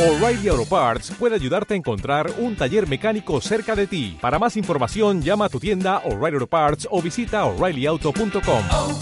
O'Reilly Auto Parts puede ayudarte a encontrar un taller mecánico cerca de ti. Para más información, llama a tu tienda O'Reilly Auto Parts o visita oreillyauto.com. oh,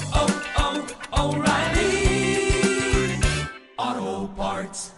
oh, Parts.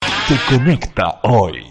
Te conecta hoy.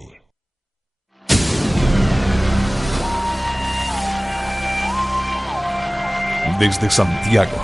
Desde Santiago,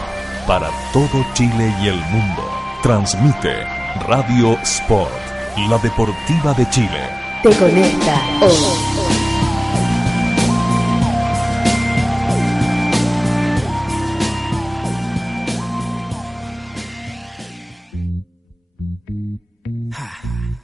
para todo Chile y el mundo, transmite Radio Sport, la deportiva de Chile. Te conecta hoy.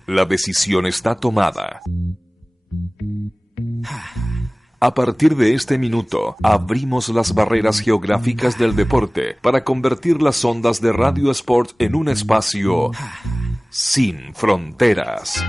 La decisión está tomada. A partir de este minuto, abrimos las barreras geográficas del deporte para convertir las ondas de Radio Sport en un espacio sin fronteras.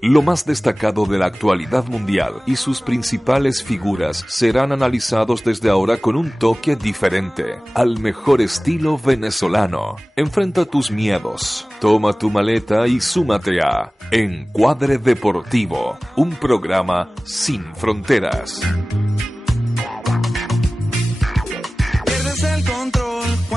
Lo más destacado de la actualidad mundial y sus principales figuras serán analizados desde ahora con un toque diferente, al mejor estilo venezolano. Enfrenta tus miedos, toma tu maleta y súmate a Encuadre Deportivo, un programa sin fronteras.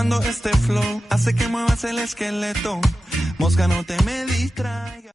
Cuando este flow hace que muevas el esqueleto. Mosca, no te me distraiga.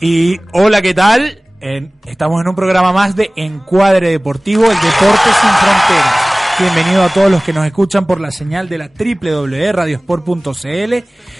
Y hola, ¿qué tal? En- estamos en un programa más de Encuadre Deportivo, el deporte sin fronteras. Bienvenido a todos los que nos escuchan por la señal de la www.radiosport.cl.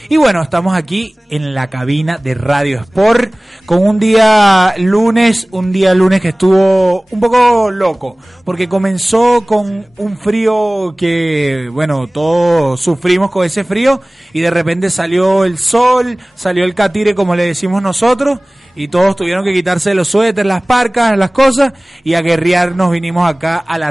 Y bueno, estamos aquí en la cabina de Radio Sport con un día lunes, un día lunes que estuvo un poco loco, porque comenzó con un frío que, bueno, todos sufrimos con ese frío y de repente salió el sol, salió el catire como le decimos nosotros y todos tuvieron que quitarse los suéteres, las parcas, las cosas y a guerrearnos vinimos acá a la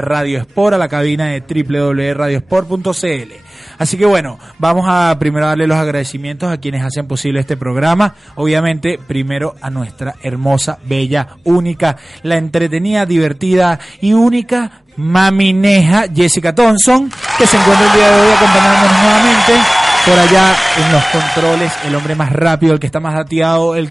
Radio Sport, a la cabina de www.radiosport.cl. Así que bueno, vamos a primero darle los agradecimientos a quienes hacen posible este programa. Obviamente, primero a nuestra hermosa, bella, única, la entretenida, divertida y única mamineja Jessica Thompson, que se encuentra el día de hoy acompañándonos nuevamente por allá en los controles, el hombre más rápido, el que está más dateado, el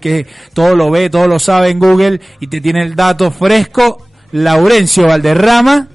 que todo lo ve, todo lo sabe en Google y te tiene el dato fresco, Laurencio Valderrama,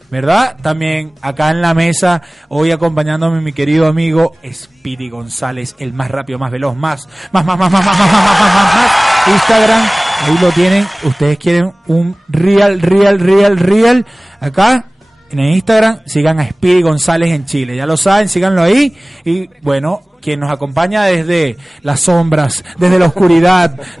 ¿verdad? También acá en la mesa, hoy acompañándome mi querido amigo Speedy González, el más rápido, más veloz, más, más, más, más, más, más, más, más, más, más, más, más. Instagram, ahí lo tienen, ustedes quieren un real, real, real, real, acá en Instagram, sigan a Speedy González en Chile. Ya lo saben, síganlo ahí. Y bueno, quien nos acompaña desde las sombras, desde la oscuridad,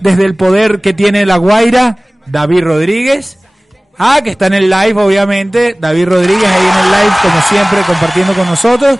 desde el poder que tiene la Guaira, David Rodríguez. Ah, que está en el live, obviamente. David Rodríguez ahí en el live, como siempre, compartiendo con nosotros.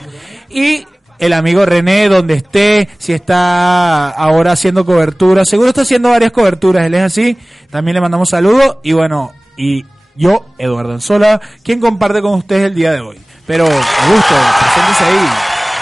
Y el amigo René, donde esté, si está ahora haciendo cobertura. Seguro está haciendo varias coberturas, él es así. También le mandamos saludos. Y bueno, y yo, Eduardo Anzola, quien comparte con ustedes el día de hoy. Pero, Augusto, preséntese ahí.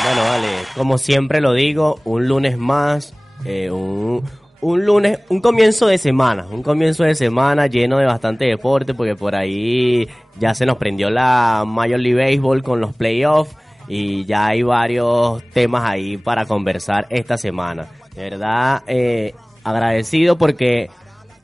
Bueno, vale, como siempre lo digo, un lunes más, eh, un, un lunes, un comienzo de semana, un comienzo de semana lleno de bastante deporte, porque por ahí ya se nos prendió la Major League Baseball con los playoffs y ya hay varios temas ahí para conversar esta semana. De verdad, eh, agradecido porque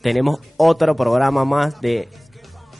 tenemos otro programa más de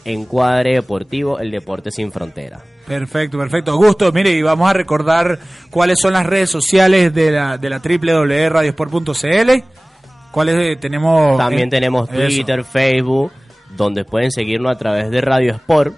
Encuadre Deportivo, el deporte sin frontera. Perfecto, perfecto. Augusto, mire, y vamos a recordar cuáles son las redes sociales de la, de la www.radiosport.cl. ¿Cuáles eh, tenemos? También eh, tenemos eso. Twitter, Facebook, donde pueden seguirnos a través de Radio Sport,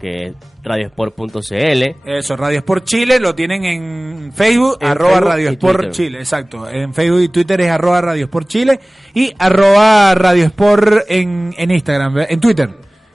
que es radiosport.cl. Eso, Radio Sport Chile lo tienen en Facebook, En arroba Facebook Radio Sport. Chile, exacto. En Facebook y Twitter es arroba Radio Sport Chile y arroba Radio Sport en, en Instagram, en Twitter.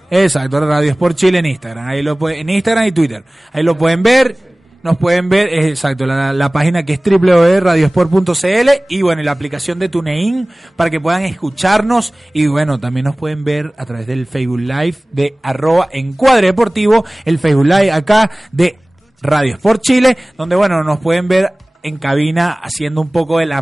Exacto, Radio Sport Chile en Instagram. Ahí lo pueden, en Instagram y Twitter. Ahí lo pueden ver. Nos pueden ver, exacto, la, página que es www.radiosport.cl y bueno, la aplicación de TuneIn para que puedan escucharnos y bueno, también nos pueden ver a través del Facebook Live de arroba encuadre deportivo, el Facebook Live acá de Radio Sport Chile, donde bueno, nos pueden ver en cabina haciendo un poco de la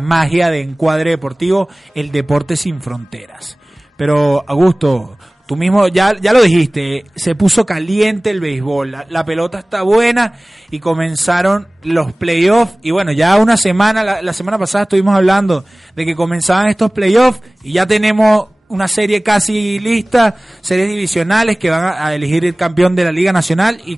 magia de encuadre deportivo, el deporte sin fronteras. Pero, Augusto, tú mismo ya, ya lo dijiste, se puso caliente el béisbol, la, pelota está buena y comenzaron los playoffs. Y bueno, ya una semana, la, semana pasada estuvimos hablando de que comenzaban estos playoffs y ya tenemos una serie casi lista, series divisionales que van a, a elegir el campeón de la Liga Nacional y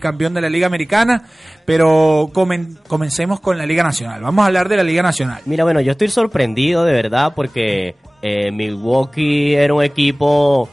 campeón de la Liga Americana, pero comen- comencemos con la Liga Nacional. Vamos a hablar de la Liga Nacional. Mira, bueno, yo estoy sorprendido de verdad porque eh, Milwaukee era un equipo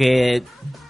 que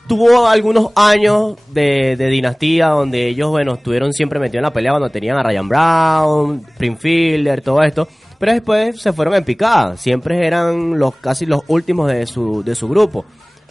tuvo algunos años de, dinastía donde ellos, bueno, estuvieron siempre metidos en la pelea cuando tenían a Ryan Brown, Prince Fielder, todo esto. Pero después se fueron en picada. Siempre eran los casi los últimos de su, de su grupo.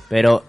Pero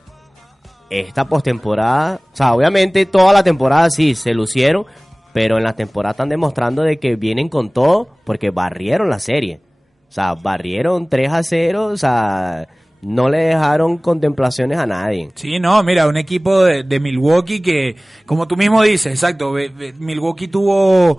esta postemporada, o sea, obviamente toda la temporada sí se lucieron, pero en la temporada están demostrando de que vienen con todo porque barrieron la serie. O sea, barrieron 3 a 0, o sea, no le dejaron contemplaciones a nadie. Sí, no, mira, un equipo de, de Milwaukee que, como tú mismo dices, exacto, Milwaukee tuvo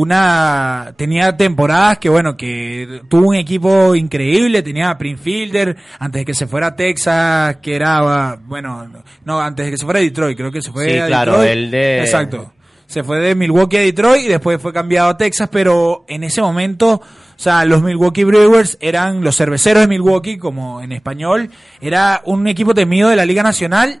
una, tenía temporadas que, bueno, que tuvo un equipo increíble, tenía a Prince Fielder, antes de que se fuera a Texas, que era, bueno, no, antes de que se fuera a Detroit, creo que se fue Sí, a claro, Detroit. el de- Exacto. Se fue de Milwaukee a Detroit y después fue cambiado a Texas, pero en ese momento, o sea, los Milwaukee Brewers eran los cerveceros de Milwaukee, como en español, era un equipo temido de la Liga Nacional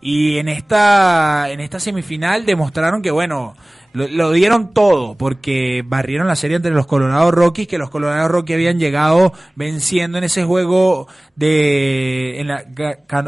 y en esta en esta semifinal demostraron que bueno lo, dieron todo porque barrieron la serie entre los Colorado Rockies que los Colorado Rockies habían llegado venciendo en ese juego de en la,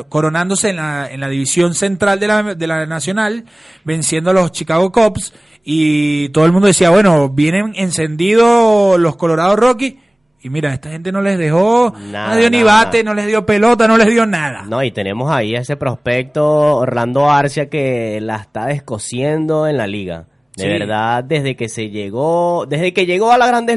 coronándose en la, en la división central de la, de la nacional venciendo a los Chicago Cubs y todo el mundo decía bueno vienen encendidos los Colorado Rockies y mira, esta gente no les dejó, no Nada, les dio ni nada. bate, no les dio pelota, no les dio nada. No, y tenemos ahí a ese prospecto Orlando Arcia que la está descosiendo en la liga. De Sí. verdad, desde que se llegó, desde que llegó a las grandes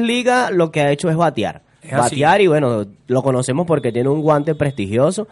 ligas, lo que ha hecho es batear. Es así. batear y bueno, lo conocemos porque tiene un guante prestigioso,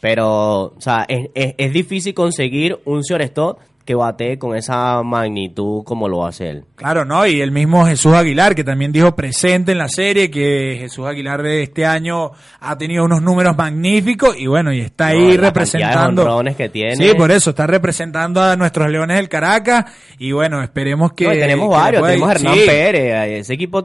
pero, o sea, es, es- es difícil conseguir un shortstop que batee con esa magnitud como lo hace él. Claro, ¿no? Y el mismo Jesús Aguilar, que también dijo presente en la serie, que Jesús Aguilar de este año ha tenido unos números magníficos y bueno, y está No, ahí la de representando. jonrones que tiene. Sí, por eso, está representando a nuestros Leones del Caracas y bueno, esperemos que... No, tenemos que varios, tenemos a Hernán Sí. Pérez, ese equipo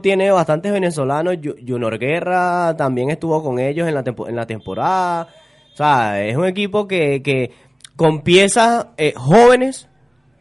tiene bastantes venezolanos, Junior Guerra también estuvo con ellos en la, tempo- en la temporada, o sea, es un equipo que, que con piezas eh, jóvenes,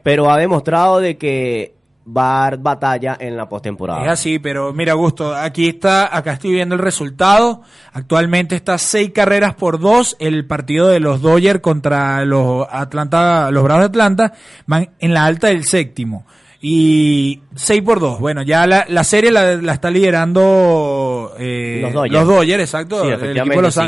pero ha demostrado de que va a dar batalla en la postemporada. Es así, pero mira, Augusto, aquí está, acá estoy viendo el resultado. Actualmente está seis carreras por dos. El partido de los Dodgers contra los Atlanta, los Bravos de Atlanta, van en la alta del séptimo. Y 6 por 2. Bueno, ya la, la serie la, la está liderando eh, Los Dodgers. los Dodgers, exacto. Sí, el equipo de efectivamente, Los si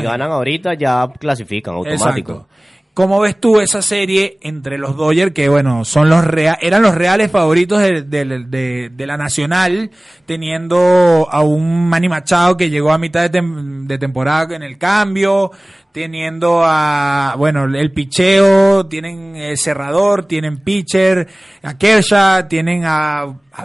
ganan ahorita ya clasifican automático. Exacto. ¿Cómo ves tú esa serie entre los Dodgers, que bueno, son los eran los reales favoritos de, de- la Nacional, teniendo a un Manny Machado que llegó a mitad de, tem- temporada en el cambio, teniendo a, bueno, el picheo, tienen el cerrador, tienen pitcher, a Kershaw, tienen a, a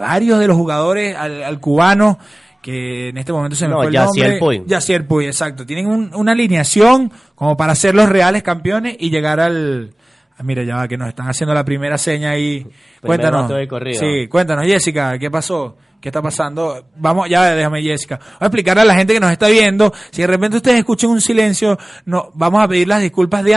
varios de los jugadores, al cubano, que en este momento se me No, fue el Yasiel nombre. Yasiel Puig, exacto. Tienen un- una alineación como para ser los reales campeones y llegar al... Ah, mira, ya va, que nos están haciendo la primera seña ahí. Cuéntanos. Sí, cuéntanos, Jessica, ¿qué pasó? ¿Qué está pasando? Vamos, ya déjame, Jessica. Voy a explicarle a la gente que nos está viendo. Si de repente ustedes escuchan un silencio, no, vamos a pedir las disculpas de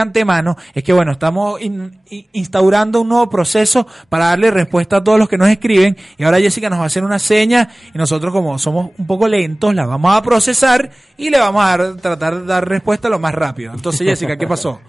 antemano. Es que bueno, estamos in- in- instaurando un nuevo proceso para darle respuesta a todos los que nos escriben. Y ahora Jessica nos va a hacer una seña y nosotros como somos un poco lentos, la vamos a procesar y le vamos a dar- tratar de dar respuesta lo más rápido. Entonces, Jessica, ¿qué pasó?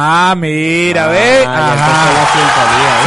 Ah, mira, ve. Ah, la ¿viste?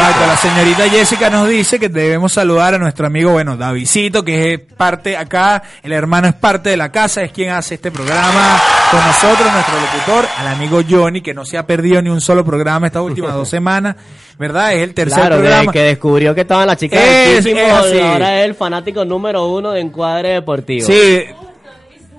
Exacto, la señorita Jessica nos dice que debemos saludar a nuestro amigo, bueno, Davidito, que es parte acá, el hermano es parte de la casa, es quien hace este programa con nosotros, nuestro locutor, al amigo Johnny, que no se ha perdido ni un solo programa estas últimas dos semanas, ¿verdad? Es el tercer Claro, programa. que descubrió que estaban las chicas Es- del es ahora es el fanático número uno de Encuadre Deportivo. Sí,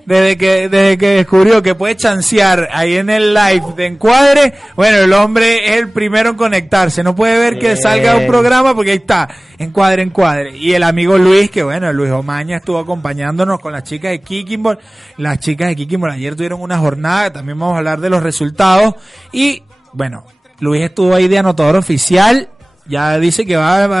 Desde que, desde que descubrió que puede chancear ahí en el live de encuadre, bueno, el hombre es el primero en conectarse. No puede ver que salga un programa porque ahí está, encuadre, encuadre. Y el amigo Luis, que bueno, Luis Omaña estuvo acompañándonos con las chicas de Kickingball. Las chicas de Kickingball ayer tuvieron una jornada, también vamos a hablar de los resultados. Y bueno, Luis estuvo ahí de anotador oficial. Ya dice que va- va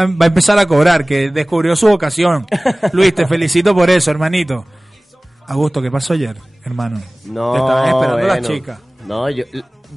a empezar a cobrar, que descubrió su vocación. Luis, te felicito por eso, hermanito. Augusto, ¿qué pasó ayer, hermano? No, Te estaban esperando las bueno. chicas. No, yo,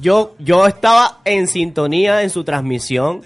yo, yo estaba en sintonía en su transmisión,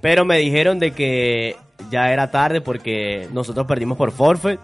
pero me dijeron de que ya era tarde porque nosotros perdimos por forfeit,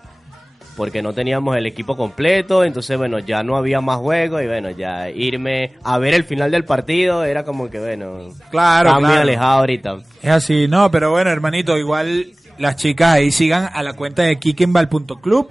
porque no teníamos el equipo completo, entonces bueno, ya no había más juego y bueno, ya irme a ver el final del partido era como que bueno, Claro, estaba muy alejado ahorita. Es así, no, pero bueno, hermanito, igual las chicas ahí sigan a la cuenta de kickenball.club.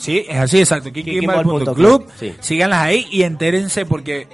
Sí, es así, exacto. Kickenball.club, sí. Síganlas ahí y entérense porque...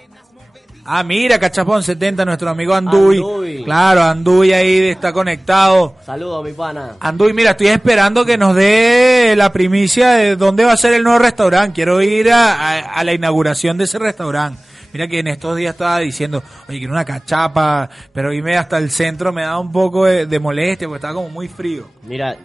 Ah, mira, Cachapón 70, nuestro amigo Anduy. Anduy. Claro, Anduy ahí está conectado. Saludos, mi pana. Anduy, mira, estoy esperando que nos dé la primicia de dónde va a ser el nuevo restaurante. Quiero ir a, a- a la inauguración de ese restaurante. Mira que en estos días estaba diciendo, oye, quiero una cachapa, pero irme hasta el centro me da un poco de, de molestia porque estaba como muy frío. Mira,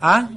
¿Ah?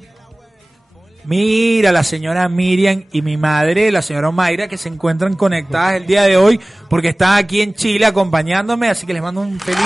Mira, la señora Miriam y mi madre, la señora Mayra, que se encuentran conectadas el día de hoy porque están aquí en Chile acompañándome, así que les mando un feliz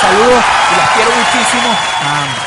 saludo y las quiero muchísimo a ambas.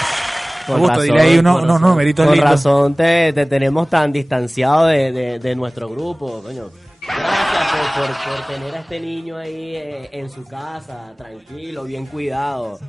Con Augusto, razón, dile ahí unos, unos numeritos Con lindos. razón te, te tenemos tan distanciado de, de- de nuestro grupo, coño. Gracias por, por- por tener a este niño ahí eh, en su casa, tranquilo, bien cuidado.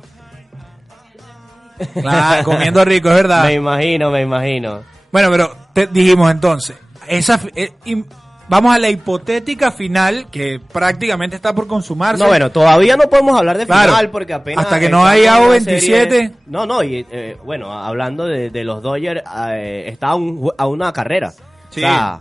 Claro, comiendo rico, es verdad. Me imagino, me imagino. Bueno, pero te dijimos entonces, esa eh, im- vamos a la hipotética final que prácticamente está por consumarse. No, bueno, todavía no podemos hablar de Claro. final porque apenas... Hasta que no haya en una O27. serie- No, no, y eh, bueno, hablando de, de los Dodgers, eh, está a, un a una carrera. Sí. O sea,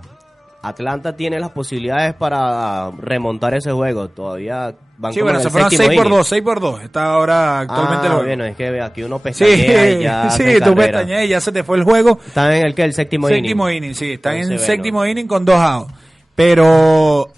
Atlanta tiene las posibilidades para remontar ese juego. Todavía van sí, bueno, en se fueron séptimo 6 por inning. 2, 6 por 2. Está ahora actualmente Ah, bueno, es que aquí uno Sí, pestañea y ya sí, tú pestañeas y ya se te fue el juego. Están en el que el séptimo, Séptimo inning. inning, sí, están en séptimo bueno. inning con dos outs. Pero,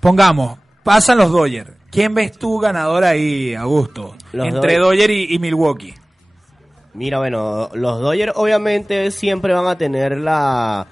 pongamos, pasan los Dodgers. ¿Quién ves tú ganador ahí, Augusto? Los Entre Dodgers. Dodgers y, y Milwaukee. Mira, bueno, los Dodgers obviamente siempre van a tener la,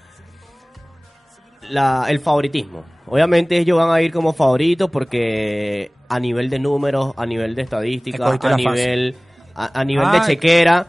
la el favoritismo. Obviamente ellos van a ir como favoritos porque a nivel de números, a nivel de estadística, Escogiste a nivel a, a nivel de chequera,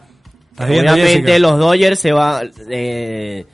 ¿estás viendo, obviamente los Dodgers se va, eh,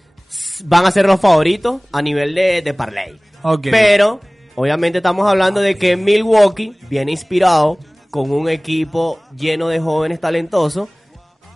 van a ser los favoritos a nivel de, de parlay. Ok. Pero obviamente estamos hablando de que Milwaukee viene inspirado con un equipo lleno de jóvenes talentosos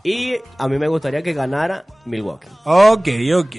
y a mí me gustaría que ganara Milwaukee. Ok, ok.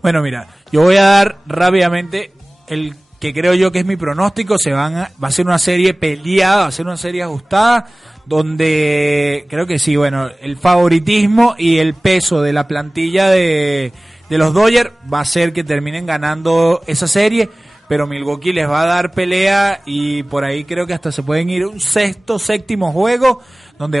Bueno, mira, yo voy a dar rápidamente el que creo yo que es mi pronóstico. Se van a, va a ser una serie peleada, va a ser una serie ajustada, donde creo que sí, bueno, el favoritismo y el peso de la plantilla de, de los Dodgers va a ser que terminen ganando esa serie. Pero Milwaukee les va a dar pelea y por ahí creo que hasta se pueden ir un sexto, séptimo juego donde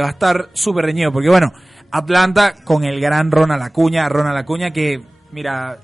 va a estar súper reñido. Porque bueno, Atlanta con el gran Ronald Acuña, Ronald Acuña que, mira,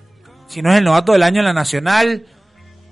si no es el novato del año en la nacional,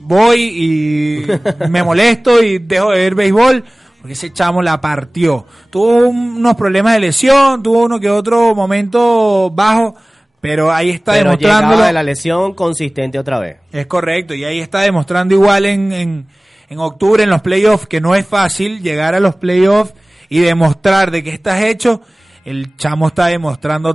voy y me molesto y dejo de ver béisbol porque ese chamo la partió. Tuvo unos problemas de lesión, tuvo uno que otro momento bajo, pero ahí está Pero llegaba de la lesión consistente otra vez. Es correcto, y ahí está demostrando igual en, en, en octubre en los playoffs que no es fácil llegar a los playoffs y demostrar de que estás hecho. El chamo está demostrando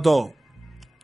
todo.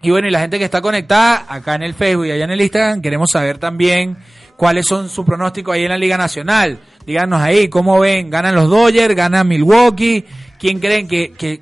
Y bueno, y la gente que está conectada acá en el Facebook y allá en el Instagram, queremos saber también cuáles son sus pronósticos ahí en la Liga Nacional. Díganos ahí, ¿cómo ven? ¿Ganan los Dodgers? ¿Ganan Milwaukee? ¿Quién creen que... que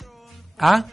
¿Ah?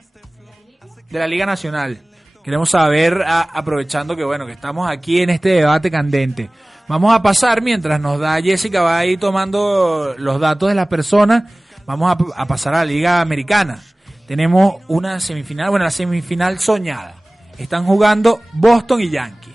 De la Liga Nacional. Queremos saber, aprovechando que bueno, que estamos aquí en este debate candente. Vamos a pasar, mientras nos da Jessica, va ahí tomando los datos de las personas, vamos a, a pasar a la Liga Americana. Tenemos una semifinal, bueno, la semifinal soñada. Están jugando Boston y Yankees.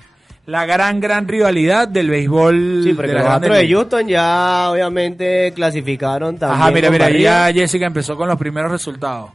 La gran, gran rivalidad del béisbol. Sí, porque de los Astros de. Houston ya obviamente clasificaron también. Ajá, mira, mira, ya Jessica empezó con los primeros resultados.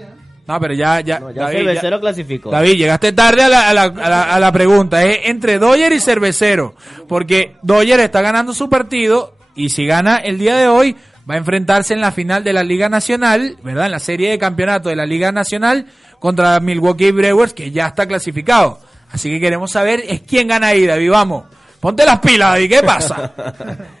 No, pero ya, ya. No, ya David, Cervecero ya- clasificó. David, llegaste tarde a la, a la- a la- a la pregunta. Es entre Doyer y Cervecero. Porque Doyer está ganando su partido y si gana el día de hoy, va a enfrentarse en la final de la Liga Nacional, ¿verdad? En la serie de campeonato de la Liga Nacional contra Milwaukee Brewers, que ya está clasificado. Así que queremos saber es quién gana ahí, David. Vamos. Ponte las pilas, David. ¿Qué pasa?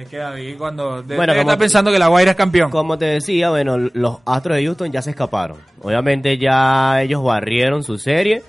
Es que David cuando de- Bueno, estar pensando que la Guaira es campeón. Como te decía, bueno, los Astros de Houston ya se escaparon. Obviamente ya ellos barrieron su serie.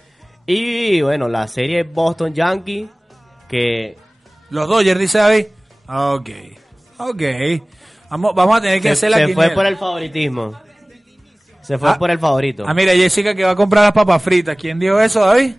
Y bueno, la serie Boston Yankees, que Los Dodgers, dice David. Ok. Ok. Vamos, vamos a tener que se, hacer la se fue por el favoritismo. Se fue Ah. por el favorito. Ah, mira, Jessica que va a comprar las papas fritas. ¿Quién dijo eso, David?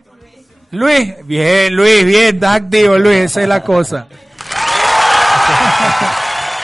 Luis. Bien, Luis, bien. Estás activo, Luis. Esa es la cosa.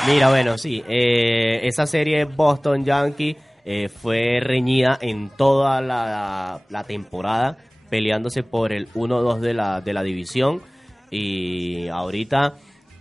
Mira, bueno, sí, eh, esa serie Boston Yankee eh, fue reñida en toda la, la temporada, peleándose por el 1-2 de la, de la división y ahorita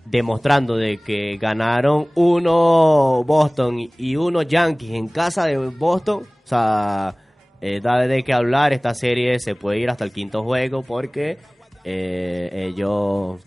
demostrando de que ganaron uno Boston y uno Yankees en casa de Boston, o sea, eh, da de qué hablar, esta serie se puede ir hasta el quinto juego porque eh, ellos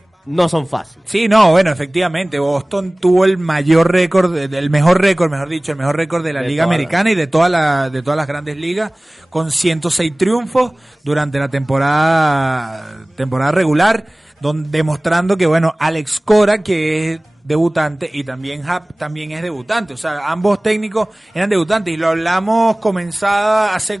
no son fáciles. Sí, no, bueno, efectivamente. Boston tuvo el mayor récord, el mejor récord, mejor dicho, el mejor récord de la De Liga. Americana y de, toda la, de todas las grandes ligas, con 106 triunfos durante la temporada, temporada regular, don- demostrando que, bueno, Alex Cora, que es debutante, y también Hap también es debutante. O sea, ambos técnicos eran debutantes y lo hablamos comenzada hace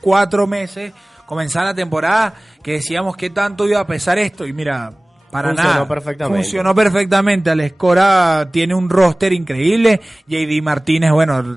cuatro meses, comenzada la temporada, que decíamos qué tanto iba a pesar esto. Y mira, para Funcionó nada. perfectamente. Funcionó perfectamente. Alex Cora tiene un roster increíble. JD Martínez, bueno,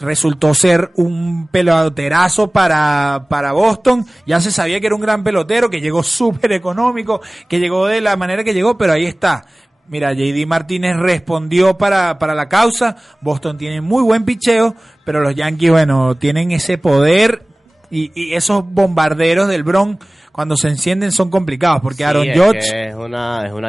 resultó ser un peloterazo para, para Boston. Ya se sabía que era un gran pelotero, que llegó súper económico, que llegó de la manera que llegó, pero ahí está. Mira, JD Martínez respondió para, para la causa. Boston tiene muy buen picheo, pero los Yankees, bueno, tienen ese poder y, y esos bombarderos del Bronx, cuando se encienden, son complicados, porque Sí, Aaron es Judge... que es una, es una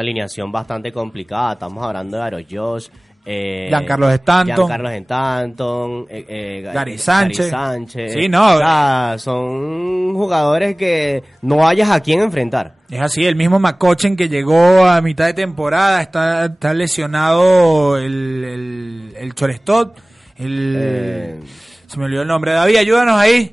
alineación bastante complicada. Estamos hablando de Aaron Josh, eh, Giancarlo Stanton. Giancarlo Stanton, eh, eh, Gary eh, Sánchez. Sánchez. Sí, no. O sea, son jugadores que no hayas a quién enfrentar. Es así, el mismo McCochen que llegó a mitad de temporada, está, está lesionado el, el, el Chorestot, el... Eh. Se me olvidó el nombre. David, ayúdanos ahí.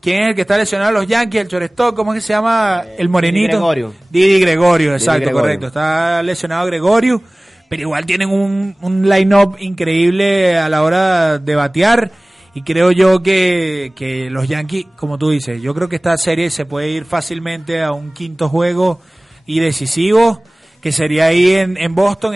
¿Quién es el que está lesionado? Los Yankees, el Chorestot, ¿cómo es que se llama? el morenito. Didi Gregorio. Didi Gregorio, exacto, Gregorio. correcto. Está lesionado Gregorio, pero igual tienen un, un line-up increíble a la hora de batear. Y creo yo que, que los Yankees, como tú dices, yo creo que esta serie se puede ir fácilmente a un quinto juego y decisivo, que sería ahí en, en Boston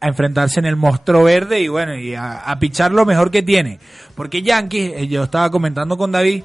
a enfrentarse en el monstruo verde y bueno, y a, a pichar lo mejor que tiene. Porque Yankees, eh, yo estaba comentando con David,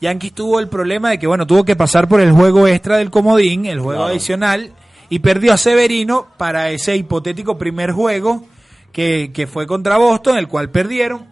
Yankees tuvo el problema de que, bueno, tuvo que pasar por el juego extra del comodín, el juego Claro. adicional, y perdió a Severino para ese hipotético primer juego que, que fue contra Boston, el cual perdieron.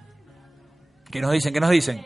¿Qué nos dicen? ¿Qué nos dicen?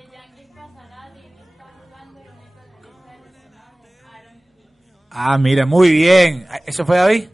Ah, mira, muy bien. ¿Eso fue David?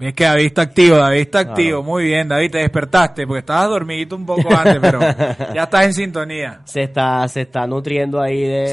Es que David está activo, David está activo. Muy bien, David, te despertaste porque estabas dormidito un poco antes, pero ya estás en sintonía. Se está, se está nutriendo ahí de,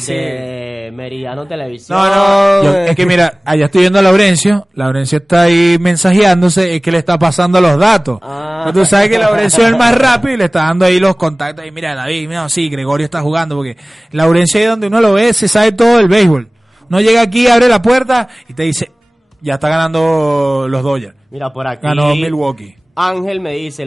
Sí, sí. de Meridiano Televisión. No, no, yo- es que mira, allá estoy viendo a Laurencio, Laurencio está ahí mensajeándose, es que le está pasando los datos. Ah. Pero tú sabes que Laurencio es el más rápido y le está dando ahí los contactos. Y mira, David, mira, sí, Gregorio está jugando, porque Laurencio ahí donde uno lo ve, se sabe todo del béisbol. Uno llega aquí, abre la puerta y te dice, ya está ganando los Dodgers. Mira, por aquí. Ganó Milwaukee. Ángel me dice,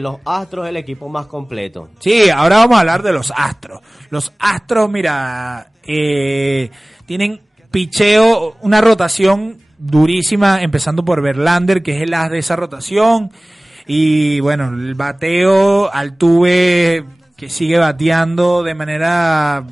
los Astros es el equipo más completo. Sí, ahora vamos a hablar de los Astros. Los Astros, mira, eh, tienen picheo, una rotación durísima, empezando por Verlander, que es el as de esa rotación. Y bueno, el bateo, Altuve, que sigue bateando de manera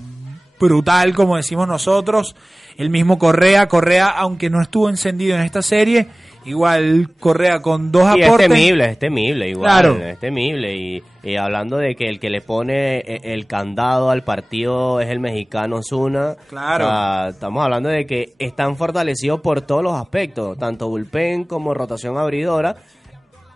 brutal, como decimos nosotros. El mismo Correa, Correa, aunque no estuvo encendido en esta serie, igual Correa con dos Y es aportes. temible, es temible igual, Claro. es temible. Y, y hablando de que el que le pone e- el candado al partido es el mexicano Zuna. Claro. o sea, estamos hablando de que están fortalecidos por todos los aspectos, tanto bullpen como rotación abridora.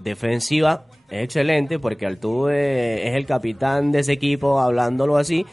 Defensiva es excelente porque Altuve es el capitán de ese equipo, hablándolo así.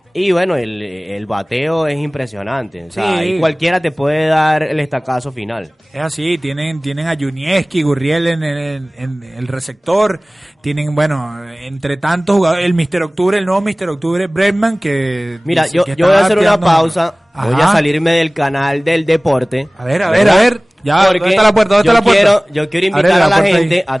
Y bueno, el, el bateo es impresionante. O sea, Sí. y cualquiera te puede dar el estacazo final. Es así, tienen, tienen a Junieski, Gurriel en, el- en el receptor, tienen, bueno, entre tantos jugadores, el Mister Octubre, el nuevo Mister Octubre, Bregman, que... Mira, dice yo, que yo voy a hacer una pausa. Voy a salirme del canal del deporte. A ver, a ver, ¿verdad? a ver. Ya, ¿dónde está la puerta? ¿Dónde yo está la puerta? Quiero, yo quiero invitar a la ahí. gente, a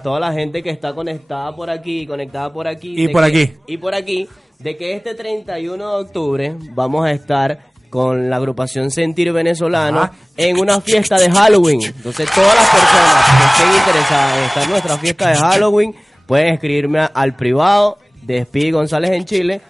toda la gente que está conectada por aquí, conectada por aquí. Y por que- aquí. Y por aquí, de que este 31 de octubre vamos a estar con la agrupación Sentir Venezolano Ajá. en una fiesta de Halloween. Entonces, todas las personas que estén interesadas en estar en nuestra fiesta de Halloween pueden escribirme al privado de Speedy González en Chile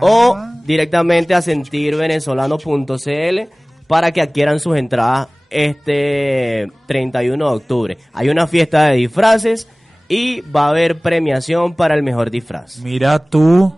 o directamente a sentirvenezolano.cl para que adquieran sus entradas este 31 de octubre. Hay una fiesta de disfraces y va a haber premiación para el mejor disfraz. Mira tú.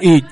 Y.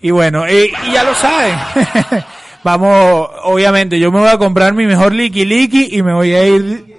Y bueno, y, y ya lo saben. Vamos, obviamente, yo me voy a comprar mi mejor Liki Liki y me voy a ir.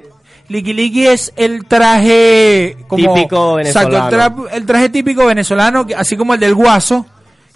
Liki Liki es el traje como, Típico el, venezolano. tra- el traje típico venezolano, así como el del guaso.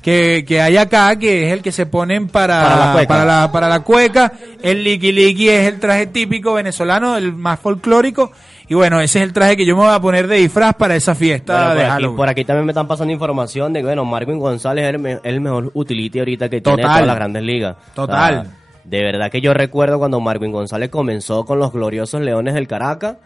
Que, que hay acá, que es el que se ponen para, Para la cueca. para la, para la cueca. El Liki Liki es el traje típico venezolano, el más folclórico. Y bueno, ese es el traje que yo me voy a poner de disfraz para esa fiesta Bueno, de por, aquí, Halloween. por aquí también me están pasando información de que, bueno, Marvin González es el, me- el mejor utility ahorita que tiene todas las grandes ligas. Total. O sea, de verdad que yo recuerdo cuando Marvin González comenzó con los gloriosos Leones del Caracas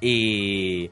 y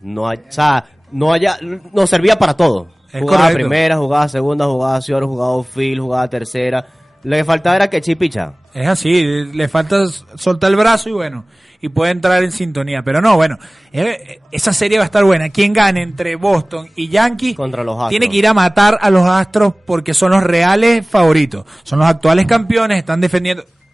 no, o sea, no haya, no servía para todo. Es jugaba correcto. primera, jugaba segunda, jugaba short, jugaba outfield, jugaba tercera. Lo que faltaba era que chipicha. Es así, le falta soltar el brazo y bueno, y puede entrar en sintonía. Pero no, bueno, eh, esa serie va a estar buena. Quien gane entre Boston y Yankees Contra los Astros. tiene que ir a matar a los Astros porque son los reales favoritos. Son los actuales campeones, están defendiendo.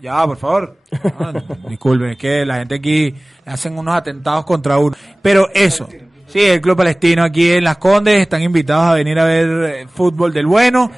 Ya, por favor. Ah, disculpen, es que la gente aquí hacen unos atentados contra uno. Pero eso, sí, el Club Palestino aquí en Las Condes están invitados a venir a ver eh, fútbol del bueno.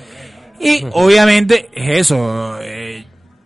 Y obviamente es eso. eh,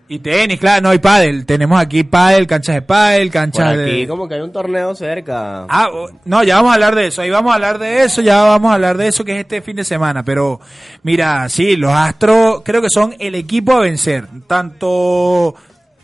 y tenis, claro, no hay pádel. Tenemos aquí pádel, canchas de pádel, Por canchas aquí de... como que hay un torneo cerca. Ah, no, ya vamos a hablar de eso. Ahí vamos a hablar de eso, ya vamos a hablar de eso que es este fin de semana. Pero mira, sí, los Astros creo que son el equipo a vencer. Tanto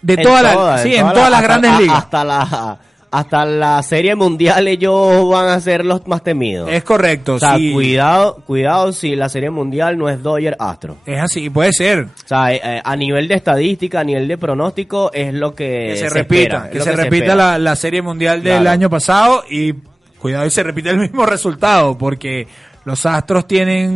de todas las, todas, sí, en todas todas las hasta- grandes ligas. Hasta la, hasta la serie mundial ellos van a ser los más temidos. Es correcto, o sea, sí. cuidado, cuidado si la serie mundial no es Dodger Astro. Es así, puede ser. O sea, eh, eh, a nivel de estadística, a nivel de pronóstico, es lo que, que se, se repita, espera, que se repita la, la serie mundial del Claro. año pasado y cuidado y se repite el mismo resultado porque los Astros tienen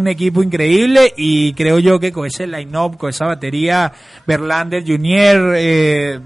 un equipo increíble y creo yo que con ese line-up, con esa batería, Verlander Jr., eh,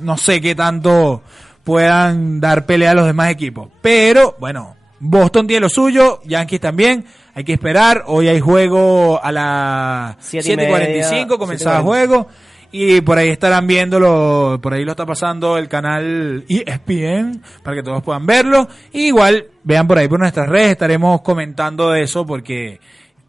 no sé qué tanto puedan dar pelea a los demás equipos. Pero, bueno, Boston tiene lo suyo, Yankees también, hay que esperar, hoy hay juego a las Siete y media, 7.45, comenzaba el 7:45. juego. Y por ahí estarán viéndolo, por ahí lo está pasando el canal ESPN para que todos puedan verlo. Y igual vean por ahí por nuestras redes, estaremos comentando de eso porque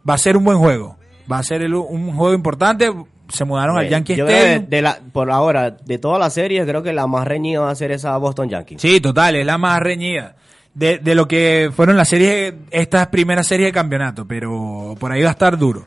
va a ser un buen juego. Va a ser el- un juego importante. Se mudaron al Eh, Yankee yo creo de la, por ahora, de todas las series, creo que la más reñida va a ser esa Boston Yankees. Sí, total, es la más reñida. De, de lo que fueron las series, estas primeras series de campeonato, pero por ahí va a estar duro.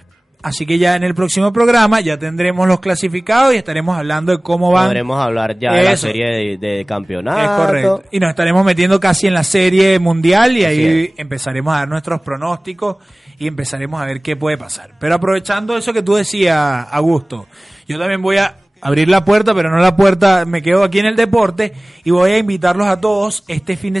Así que ya en el próximo programa ya tendremos los clasificados y estaremos hablando de cómo van. Podremos hablar ya de la Eso. serie de, de campeonato. Es correcto. Y nos estaremos metiendo casi en la serie mundial y Así ahí empezaremos a dar nuestros pronósticos y empezaremos a ver qué puede pasar. Pero aprovechando eso que tú decías, Augusto, yo también voy a abrir la puerta, pero no la puerta, me quedo aquí en el deporte y voy a invitarlos a todos este fin de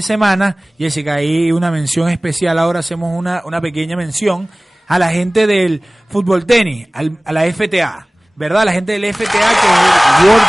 semana. Jessica, hay una mención especial, ahora hacemos una, una pequeña mención a la gente del fútbol tenis, al- a la FTA, ¿verdad? La gente del FTA, que es el World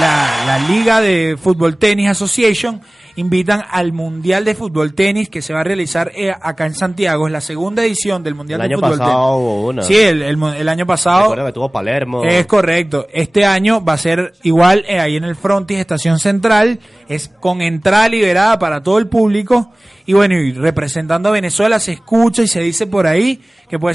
la, la Liga de Fútbol Tenis Association invitan al Mundial de Fútbol Tenis que se va a realizar eh, acá en Santiago. Es la segunda edición del Mundial El de año Fútbol pasado Tenis. hubo una. Sí, el, el el año pasado. Recuerdo que tuvo Palermo. Es correcto. Este año va a ser igual eh, ahí en el Frontis Estación Central. Es con entrada liberada para todo el público. Y bueno, y representando a Venezuela se escucha y se dice por ahí que puede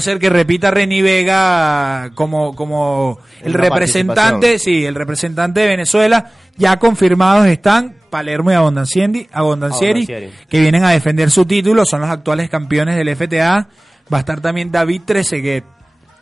ser que repita Reni Vega como, como el Una representante, sí, el representante de Venezuela. Ya confirmados están Palermo y Abondancieri, Abondancieri, Abondancieri. que vienen a defender su título, son los actuales campeones del FTA. Va a estar también David Trezeguet.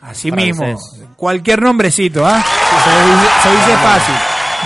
Así Francés. mismo, cualquier nombrecito, ¿ah? Se, dice, se dice fácil.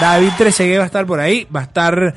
David Trezeguet va a estar por ahí, va a estar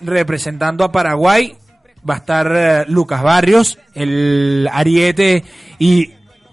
representando a Paraguay, va a estar eh, Lucas Barrios, el ariete y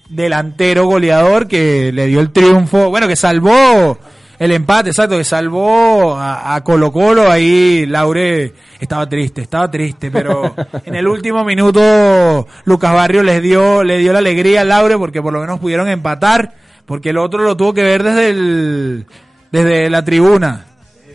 delantero goleador que le dio el triunfo, bueno, que salvó el empate, exacto, que salvó a, a Colo Colo, ahí Laure estaba triste, estaba triste, pero en el último minuto Lucas Barrios les dio, le dio la alegría a Laure porque por lo menos pudieron empatar, porque el otro lo tuvo que ver desde el, desde la tribuna.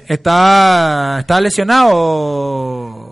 Está, está lesionado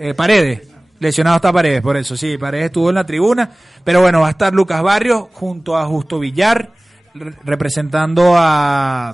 eh, Paredes. Lesionado está Paredes, por eso, sí, Paredes estuvo en la tribuna. Pero bueno, va a estar Lucas Barrios junto a Justo Villar, re- representando a,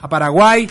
a Paraguay.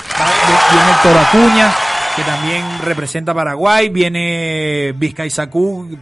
Viene Toro Acuña, que también representa a Paraguay. Viene Vizcay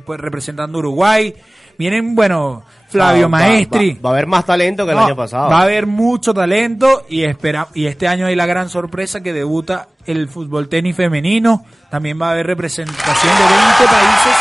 pues, representando a Uruguay. Vienen, bueno, Flavio Maestri. Va, va a haber más talento que el No, año pasado. Va a haber mucho talento y espera y este año hay la gran sorpresa que debuta el fútbol tenis femenino. También va a haber representación de 20 países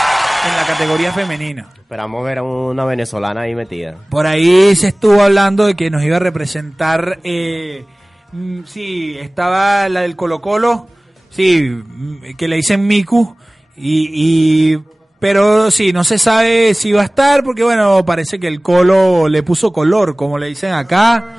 en la categoría femenina. Esperamos ver a una venezolana ahí metida. Por ahí se estuvo hablando de que nos iba a representar, eh, mm, sí, estaba la del Colo Colo, sí, mm, que le dicen Miku, y, y, pero sí, no se sabe si va a estar, porque bueno, parece que el Colo le puso color, como le dicen acá,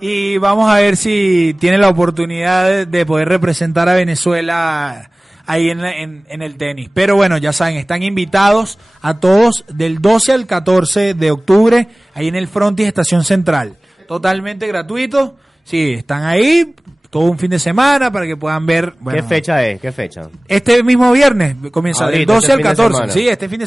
y vamos a ver si tiene la oportunidad de, de poder representar a Venezuela ahí en, en, en el tenis. Pero bueno, ya saben, están invitados a todos del 12 al 14 de octubre, ahí en el Frontis Estación Central. Totalmente gratuito. Sí, están ahí todo un fin de semana para que puedan ver. bueno, ¿Qué fecha es? ¿Qué fecha? Este mismo viernes comienza del Ahorita, 12 este al fin de 14. semana. Sí, este fin de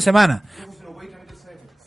semana.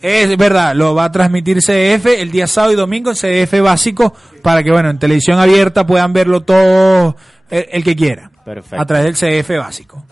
Es verdad, lo va a transmitir CDF el día sábado y domingo en CDF básico para que, bueno, en televisión abierta puedan verlo todo el, el que quiera. Perfecto. A través del CDF básico.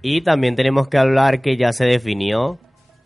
Y también tenemos que hablar que ya se definió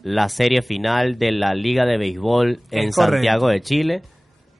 la serie final de la Liga de Béisbol en correcto. Santiago de Chile,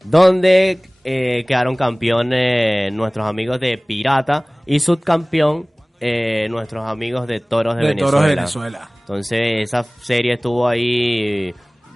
donde eh, quedaron campeones nuestros amigos de Pirata y subcampeón eh, nuestros amigos de Toros de, De Venezuela. Toros de Venezuela. Entonces esa serie estuvo ahí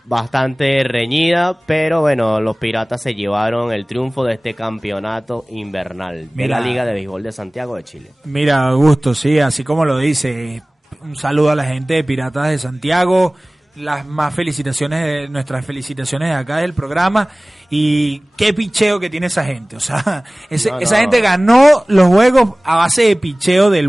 bastante reñida, pero bueno, los Piratas se llevaron el triunfo de este campeonato invernal de Mira. la Liga de Béisbol de Santiago de Chile. Mira, Augusto, sí, así como lo dice. Un saludo a la gente de Piratas de Santiago. Las más felicitaciones, de- nuestras felicitaciones de acá del programa. Y qué picheo que tiene esa gente. O sea, ese- No, esa gente ganó los juegos a base de picheo del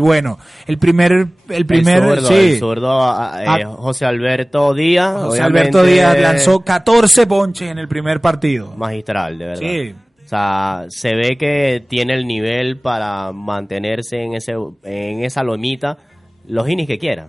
bueno. El primer, el primer, el zurdo, sí. el zurdo, eh. José Alberto Díaz. José Alberto Díaz lanzó 14 ponches en el primer partido. magistral, de verdad. Sí. O sea, se ve que tiene el nivel para mantenerse en ese en esa lomita los innings que quiera.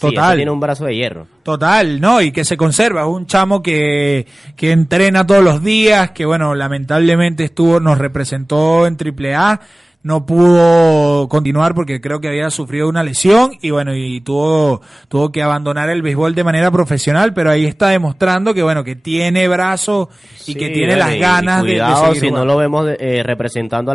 Total. tiene un brazo de hierro. Total, ¿no? Y que se conserva. Es un chamo que, que entrena todos los días, que bueno, lamentablemente estuvo, nos representó en AAA, no pudo continuar porque creo que había sufrido una lesión y bueno, y tuvo, tuvo que abandonar el béisbol de manera profesional, pero ahí está demostrando que bueno, que tiene brazo y que tiene las ganas de- de, Cuidado seguir si no lo vemos eh, representando a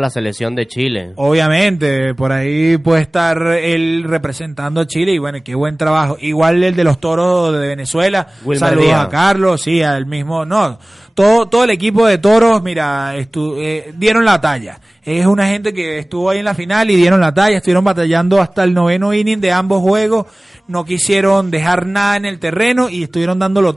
la selección de Chile. Obviamente, por ahí puede estar él representando a Chile y bueno, qué buen trabajo. Igual el de los toros de Venezuela. Wilmer Saludos Díaz. a Carlos, sí, al mismo, no, todo, todo el equipo de toros, mira, estu- eh, dieron la talla. Es una gente que estuvo ahí en la final y dieron la talla, estuvieron batallando hasta el noveno inning de ambos juegos, no quisieron dejar nada en el terreno y estuvieron dándolo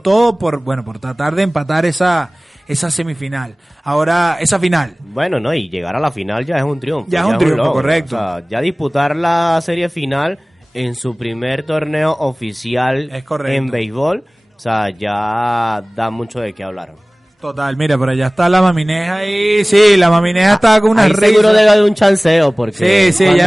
todo por, bueno, por tratar de empatar esa, esa semifinal. Ahora, esa final. Bueno, no, y llegar a la final ya es un triunfo. Ya es un triunfo, correcto. O sea, ya disputar la serie final en su primer torneo oficial Es correcto. en béisbol, o sea, ya da mucho de qué hablar. Total, mira, por allá está la mamineja ahí. Sí, la mamineja estaba con una Ahí seguro debe haber un chanceo porque Sí, sí, ya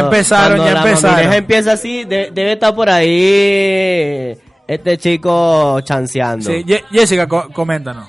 empezaron, ya la empezaron. mamineja empieza así, de- debe estar por ahí este chico chanceando. Sí, Ye- Jessica, co- coméntanos.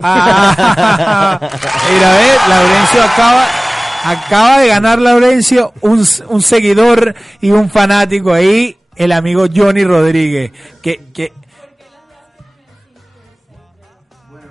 Ah, mira, ve, Laurencio acaba Acaba de ganar Laurencio un, un seguidor y un fanático ahí, el amigo Johnny Rodríguez. Que, que,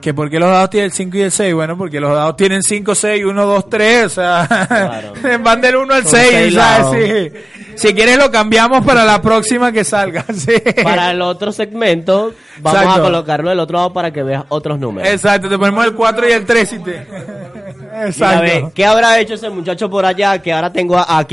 que porque los dados tienen el 5 y el 6, bueno, porque los dados tienen 5, 6, 1, 2, 3, o sea, Claro. van del 1 al Son 6, seis ¿sabes? Sí. Si quieres lo cambiamos para la próxima que salga, sí. Para el otro segmento, vamos Exacto. a colocarlo del otro lado para que veas otros números. Exacto, te ponemos el 4 y el 3 y te... Exacto. ¿Qué habrá hecho ese muchacho por allá? Que ahora tengo a, a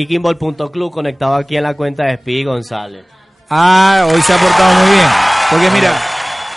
conectado aquí en la cuenta de Speedy González. Ah, hoy se ha portado muy bien. Porque mira,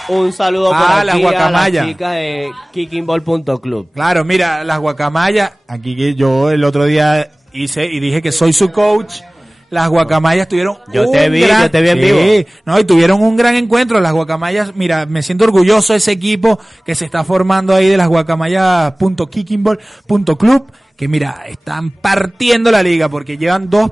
Un saludo Ah, aquí las a guacamayas. las chicas de Kickingball.club. Claro, mira, las guacamayas, aquí que yo el otro día hice y dije que soy su coach. Las guacamayas tuvieron Yo un te vi, gran- yo te vi en Sí, vivo. No, y tuvieron un gran encuentro. Las guacamayas, mira, me siento orgulloso de ese equipo que se está formando ahí de las guacamayas.kickingball.club. Que mira, están partiendo la liga porque llevan dos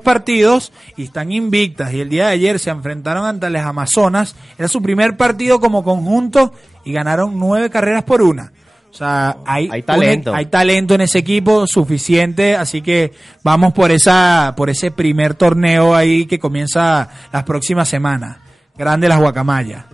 partidos y están invictas. Y el día de ayer se enfrentaron ante las Amazonas. Era su primer partido como conjunto y ganaron nueve carreras por una. O sea, hay, Hay talento. un- hay talento en ese equipo suficiente, así que vamos por esa, por ese primer torneo ahí que comienza las próximas semanas. Grande las guacamayas.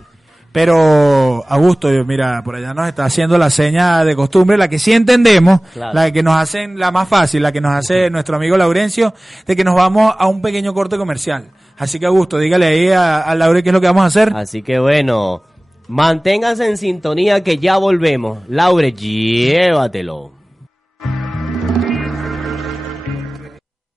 Pero, Augusto, yo- mira, por allá nos está haciendo la seña de costumbre, la que sí entendemos, Claro. la que nos hacen, la más fácil, la que nos hace nuestro amigo Laurencio, de que nos vamos a un pequeño corte comercial. Así que, Augusto, dígale ahí a, a Laure qué es lo que vamos a hacer. Así que bueno, manténganse en sintonía que ya volvemos. Laure, llévatelo.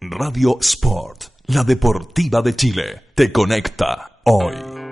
Radio Sport, la deportiva de Chile, te conecta hoy.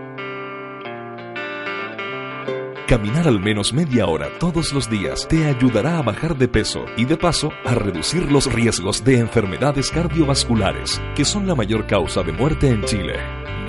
Caminar al menos media hora todos los días te ayudará a bajar de peso y de paso a reducir los riesgos de enfermedades cardiovasculares, que son la mayor causa de muerte en Chile.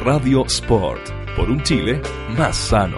Radio Sport, por un Chile más sano.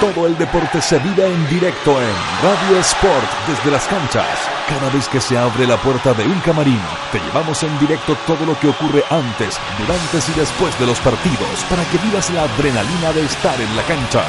Todo el deporte se vive en directo en Radio Sport desde las canchas. Cada vez que se abre la puerta de un camarín, te llevamos en directo todo lo que ocurre antes, durante y después de los partidos para que vivas la adrenalina de estar en la cancha.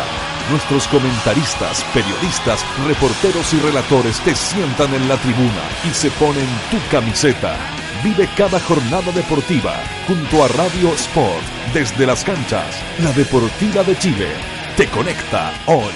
Nuestros comentaristas, periodistas, reporteros y relatores te sientan en la tribuna y se ponen tu camiseta. Vive cada jornada deportiva junto a Radio Sport desde las canchas. La Deportiva de Chile te conecta hoy.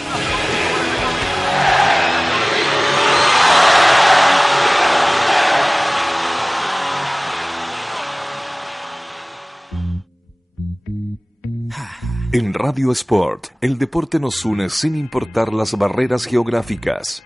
En Radio Sport, el deporte nos une sin importar las barreras geográficas.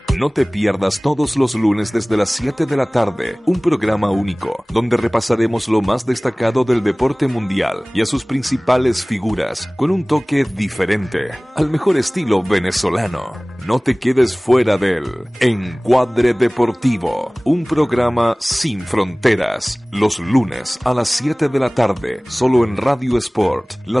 No te pierdas todos los lunes desde las 7 de la tarde, un programa único, donde repasaremos lo más destacado del deporte mundial y a sus principales figuras, con un toque diferente, al mejor estilo venezolano. No te quedes fuera del Encuadre Deportivo, un programa sin fronteras, los lunes a las 7 de la tarde, solo en Radio Sport, la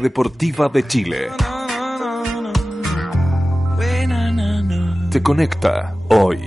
deportiva de Chile. Te conecta hoy.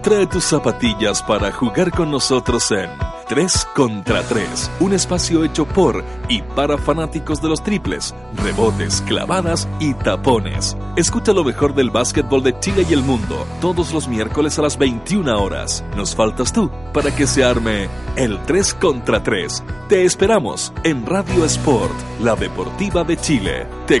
Trae tus zapatillas para jugar con nosotros en 3 contra 3, un espacio hecho por y para fanáticos de los triples, rebotes, clavadas y tapones. Escucha lo mejor del básquetbol de Chile y el mundo todos los miércoles a las 21 horas. Nos faltas tú para que se arme el 3 contra 3. Te esperamos en Radio Sport, la deportiva de Chile. Te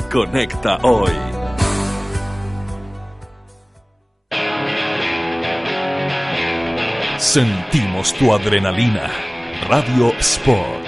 conecta hoy. Sentimos tu adrenalina. Radio Sport,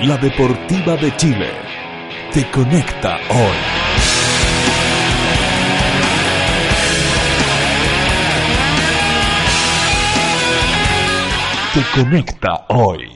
la deportiva de Chile, te conecta hoy. Te conecta hoy.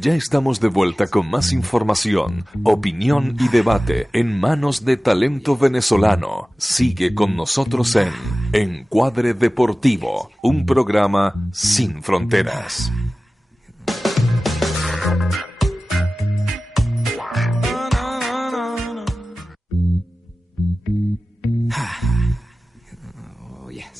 Ya estamos de vuelta con más información, opinión y debate en manos de talento venezolano. Sigue con nosotros en Encuadre Deportivo, un programa sin fronteras.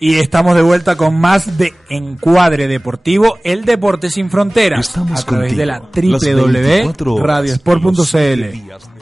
Y estamos de vuelta con más de Encuadre Deportivo, el deporte sin fronteras, Estamos a través de la contigo, las 24 horas, www.radiosport.cl.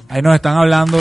Ahí nos están hablando.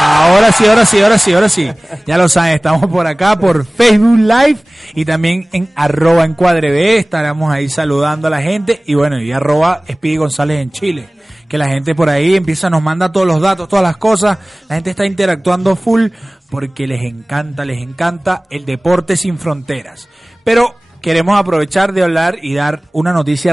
Ahora sí, ahora sí, ahora sí, ahora sí. Ya lo saben, estamos por acá por Facebook Live y también en arroba encuadre B. Estaremos ahí saludando a la gente y bueno, y arroba Speedy González en Chile. Que la gente por ahí empieza, nos manda todos los datos, todas las cosas. La gente está interactuando full porque les encanta, les encanta el deporte sin fronteras. Pero queremos aprovechar de hablar y dar una noticia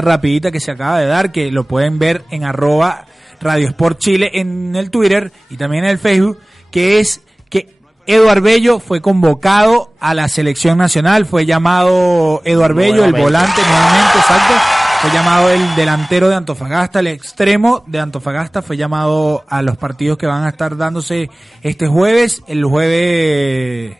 rapidita que se acaba de dar, que lo pueden ver en arroba Radio Sport Chile en el Twitter y también en el Facebook, que es que Eduard Bello fue convocado a la selección nacional, fue llamado Eduard Bello, el volante nuevamente, exacto, fue llamado el delantero de Antofagasta, el extremo de Antofagasta, fue llamado a los partidos que van a estar dándose este jueves, el jueves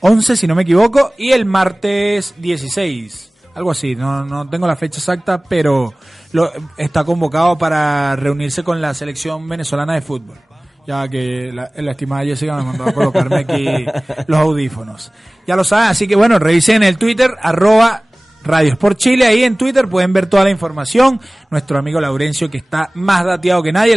11, si no me equivoco, y el martes 16. Algo así, no, no tengo la fecha exacta, pero lo, está convocado para reunirse con la selección venezolana de fútbol. Ya que la, la estimada Jessica me mandó a colocarme aquí los audífonos. Ya lo saben, así que bueno, revisen el Twitter, arroba Radio Sport Chile, ahí en Twitter pueden ver toda la información. Nuestro amigo Laurencio, que está más dateado que nadie,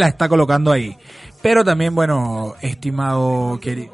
la está colocando ahí. Pero también, bueno, estimado querido.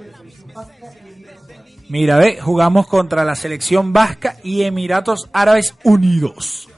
Mira, ve, jugamos contra la selección vasca y Emiratos Árabes Unidos.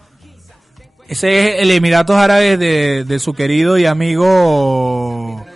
Ese es el Emiratos Árabes de, de su querido y amigo.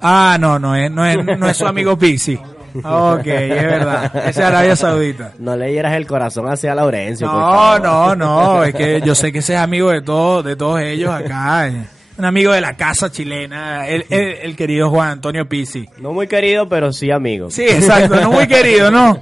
Ah, no, no es, no es, no es su amigo Pixi. Ok, es verdad. Ese es Arabia Saudita. No le dieras el corazón hacia Laurencio. No, no, no, es que yo sé que ese es amigo de todos, de todos ellos acá. eh. Un amigo de la casa chilena, el, el, el querido Juan Antonio Pizzi. No muy querido, pero sí amigo. Sí, exacto, no muy querido, ¿no?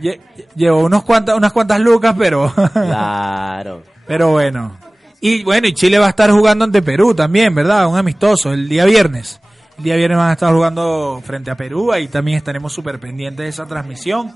Lle- Llevó unos cuantas, unas cuantas lucas, pero, Claro. pero bueno. Y bueno, y Chile va a estar jugando ante Perú también, ¿verdad? Un amistoso, el día viernes. El día viernes van a estar jugando frente a Perú, ahí también estaremos súper pendientes de esa transmisión.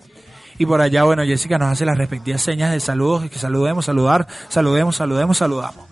Y por allá, bueno, Jessica nos hace las respectivas señas de saludos, que saludemos, saludar, saludemos, saludemos, saludamos.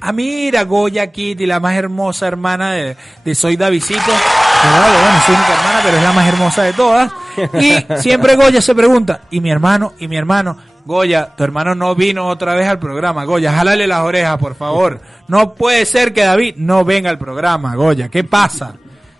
Ah, mira, Goya Kitty, la más hermosa hermana de, de Soy Davidito. ¿Verdad? Bueno, su única hermana, pero es la más hermosa de todas. Y siempre Goya se pregunta, ¿y mi hermano? ¿Y mi hermano? Goya, tu hermano no vino otra vez al programa. Goya, jálale las orejas, por favor. No puede ser que David no venga al programa, Goya. ¿Qué pasa?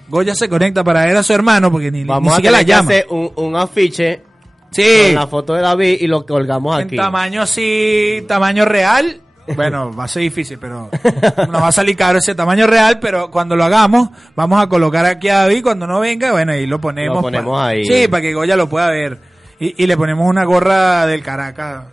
Goya se conecta para ver a su hermano porque ni, ni Vamos a siquiera la llama. hacer un, un afiche Sí, con la foto de David y lo colgamos en aquí. tamaño así, tamaño real. Bueno, va a ser difícil, pero nos va a salir caro ese tamaño real, pero cuando lo hagamos, vamos a colocar aquí a David cuando no venga, bueno, ahí lo ponemos. Lo ponemos pa- ahí. Sí, para que Goya lo pueda ver. Y, y le ponemos una gorra del Caracas.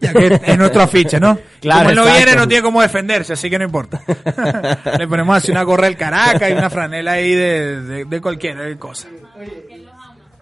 Ya que es nuestro afiche, ¿no? Claro, Como él no exacto. viene, no tiene cómo defenderse, así que no importa. le ponemos así una gorra del Caracas y una franela ahí de, de, de cualquier cosa.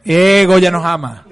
Eh, Goya nos ama.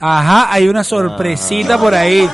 Ajá, hay una sorpresita por ahí.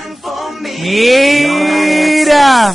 Mira.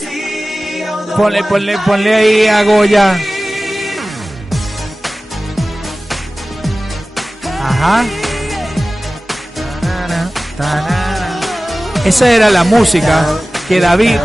Ponle, ponle, ponle ahí a Goya. Ajá. Esa era la música que David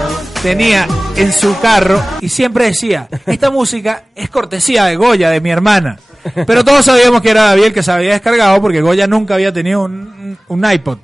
tenía en su carro y siempre decía, esta música es cortesía de Goya, de mi hermana. Pero todos sabíamos que era David el que se había descargado porque Goya nunca había tenido un, un iPod.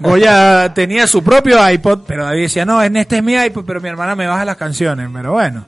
Goya tenía su propio iPod, pero David decía, no, en este es mi iPod, pero mi hermana me baja las canciones. Pero bueno,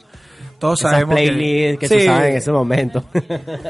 todos Esas sabemos que... playlists que, Sí, se usaban en ese momento.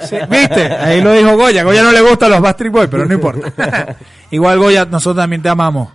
Sí, ¿Viste? Ahí lo dijo Goya. Goya no le gustan los Backstreet Boys, pero no importa. Igual, Goya, nosotros también te amamos.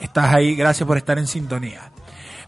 Estás ahí, gracias por estar en sintonía.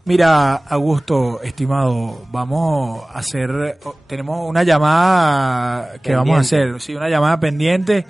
Mira, Augusto, estimado, vamos a hacer, oh, tenemos una llamada que vamos a hacer, sí, una llamada pendiente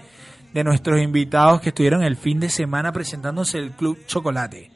de nuestros invitados que estuvieron el fin de semana presentándose el Club Chocolate.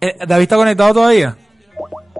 Eh, ¿David está conectado todavía?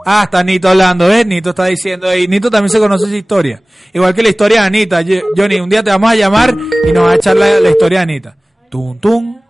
Ah, está Nito hablando, ¿ves? Nito está diciendo ahí. Nito también se conoce esa historia. Igual que la historia de Anita. Johnny, un día te vamos a llamar y nos va a echar la, la historia de Anita. Tum, tum.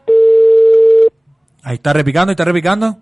Ahí está repicando, ahí está repicando.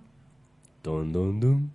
Dun, dun, dun.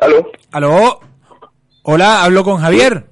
¿Aló? Aló. Hola, hablo con Javier.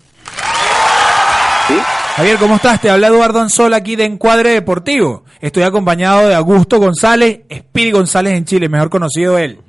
¿Sí? Javier, ¿cómo estás? Te habla Eduardo Anzola aquí de Encuadre Deportivo. Estoy acompañado de Augusto González, Spiri González en Chile, mejor conocido él.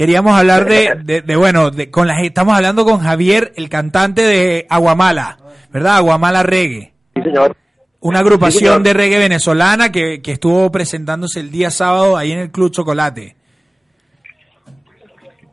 Queríamos hablar de, de, de, bueno, de, con la, estamos hablando con Javier, el cantante de Aguamala, ¿verdad? Aguamala Reggae. Sí, señor. Una Sí, agrupación señor. de reggae venezolana que, que estuvo presentándose el día sábado ahí en el Club Chocolate.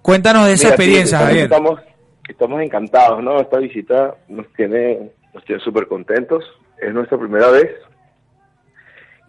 Cuéntanos de esa Mira, experiencia, Javier. Estamos, estamos encantados, ¿no? Esta visita nos tiene, nos tiene súper contentos. Es nuestra primera vez.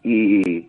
Y,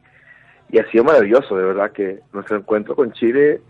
y ha sido maravilloso, de verdad, que nuestro encuentro con Chile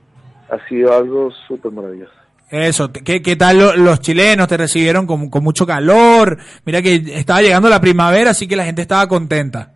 ha sido algo súper maravilloso. Eso, ¿qué, qué tal lo- los chilenos? ¿Te recibieron con, con mucho calor? Mira que estaba llegando la primavera, así que la gente estaba contenta.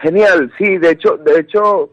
Genial, sí, de hecho, de hecho,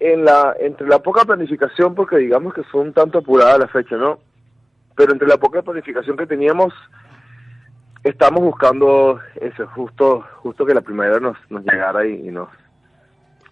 en la, entre la poca planificación, porque digamos que fue un tanto apurada la fecha, ¿no? Pero entre la poca planificación que teníamos, estamos buscando eso, justo, justo que la primavera nos, nos llegara y, y nos,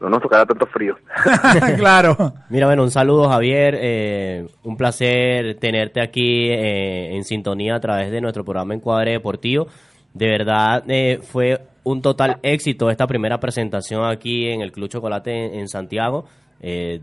no nos tocara tanto frío. claro. Mira, bueno, un saludo Javier, eh, un placer tenerte aquí eh, en sintonía a través de nuestro programa Encuadre Deportivo. De verdad eh, fue un total éxito esta primera presentación aquí en el Club Chocolate en, en Santiago. Eh,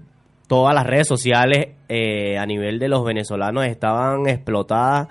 todas las redes sociales eh, a nivel de los venezolanos estaban explotadas,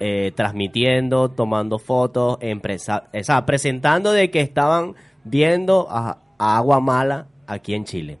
eh, transmitiendo, tomando fotos, empresa, o sea, presentando de que estaban viendo a, a Agua Mala aquí en Chile.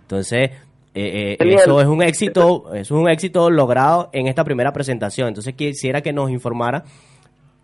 Entonces, eh, eh, eso es un éxito, es un éxito logrado en esta primera presentación. Entonces quisiera que nos informara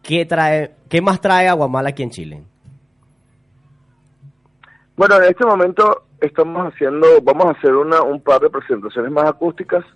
qué trae, qué más trae Aguamala aquí en Chile. Bueno, en este momento estamos haciendo, vamos a hacer una, un par de presentaciones más acústicas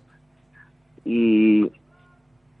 y,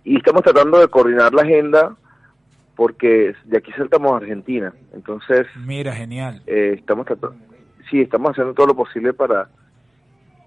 y estamos tratando de coordinar la agenda porque de aquí saltamos a Argentina. Entonces, Mira, genial. eh, estamos tratando, sí, estamos haciendo todo lo posible para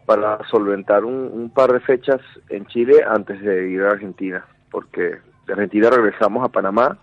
para solventar un, un par de fechas en Chile antes de ir a Argentina, porque de Argentina regresamos a Panamá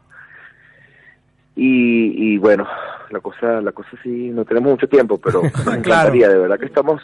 y, y bueno, la cosa la cosa sí, no tenemos mucho tiempo, pero nos Claro. encantaría, de verdad que estamos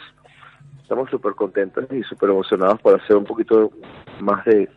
estamos súper contentos y súper emocionados por hacer un poquito más de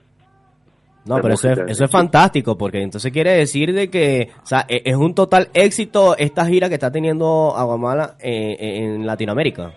No, pero eso es, eso es fantástico, porque entonces quiere decir de que o sea, e- es un total éxito esta gira que está teniendo Aguamala eh, en Latinoamérica.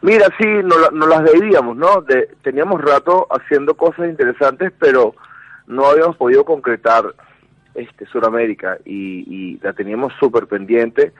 Mira, sí, no, la- no las veíamos, ¿no? De- teníamos rato haciendo cosas interesantes, pero no habíamos podido concretar este Sudamérica y, y la teníamos súper pendiente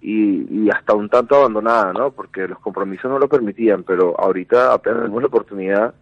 y, y hasta un tanto abandonada, ¿no? Porque los compromisos no lo permitían, pero ahorita apenas tenemos la oportunidad,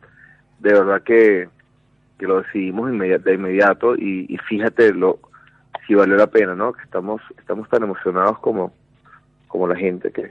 de verdad que, que lo decidimos de inmediato y, y fíjate lo si valió la pena, ¿no? Que estamos estamos tan emocionados como como la gente que,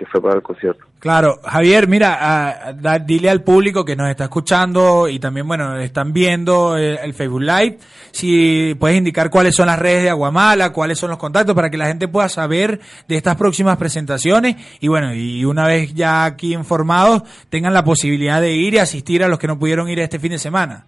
que fue para el concierto. Claro, Javier, mira, ah, da- dile al público que nos está escuchando y también, bueno, están viendo el, el Facebook Live, si puedes indicar cuáles son las redes de Aguamala, cuáles son los contactos para que la gente pueda saber de estas próximas presentaciones y bueno, y una vez ya aquí informados, tengan la posibilidad de ir y asistir a los que no pudieron ir este fin de semana.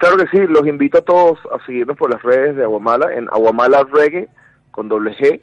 Claro que sí, los invito a todos a seguirnos por las redes de Aguamala, en Aguamala Reggae, con doble G,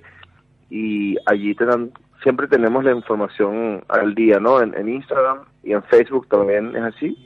y allí tengan, siempre tenemos la información al día, ¿no? En, Instagram y en Facebook también es así,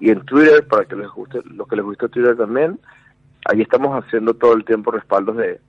y en Twitter, para que les guste, los que les guste Twitter también, allí estamos haciendo todo el tiempo respaldos de,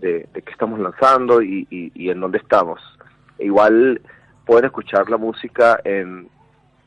de, de qué estamos lanzando y, y, en dónde estamos. Igual pueden escuchar la música en,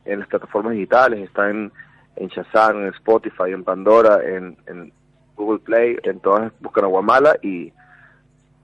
en las plataformas digitales, está en, en Shazam, en Spotify, en Pandora, en, Google Play, en todas buscan Aguamala y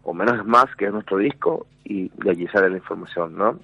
o menos es más que es nuestro disco y de allí sale la información, ¿no?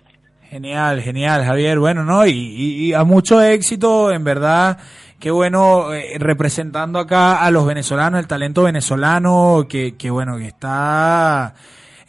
Genial, genial, Javier. Bueno, ¿no? Y, y- y a mucho éxito, en verdad. Qué bueno eh, representando acá a los venezolanos, el talento venezolano, que, que bueno, que está...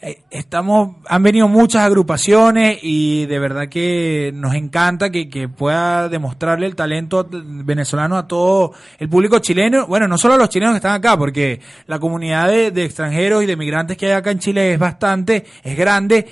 eh, Estamos, han venido muchas agrupaciones y de verdad que nos encanta que, que pueda demostrarle el talento venezolano a todo el público chileno. Bueno, no solo a los chilenos que están acá, porque la comunidad de, de extranjeros y de migrantes que hay acá en Chile es bastante, es grande.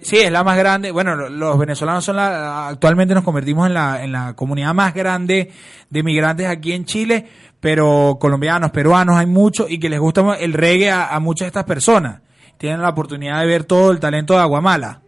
Sí, es la más grande. Bueno, lo- los venezolanos son la, actualmente nos convertimos en la, en la comunidad más grande de migrantes aquí en Chile, pero colombianos, peruanos hay muchos y que les gusta el reggae a muchas de estas personas. Tienen la oportunidad de ver todo el talento de Aguamala.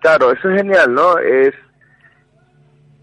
Claro, eso es genial, ¿no? Es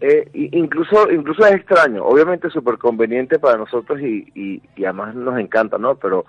eh, incluso incluso es extraño, obviamente súper conveniente para nosotros y, y, y además nos encanta, ¿no? Pero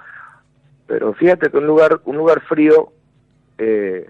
pero fíjate que un lugar un lugar frío eh,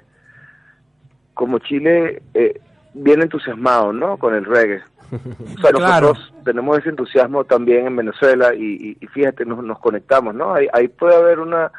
como Chile eh, bien entusiasmado, ¿no? Con el reggae. O sea, Claro. nosotros tenemos ese entusiasmo también en Venezuela y, y- y fíjate, nos, nos conectamos, ¿no? Ahí, ahí puede haber una,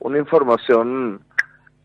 una información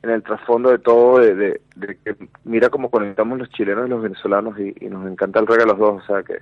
en el trasfondo de todo, de, de- de que mira cómo conectamos los chilenos y los venezolanos y, y nos encanta el reggae a los dos, o sea que...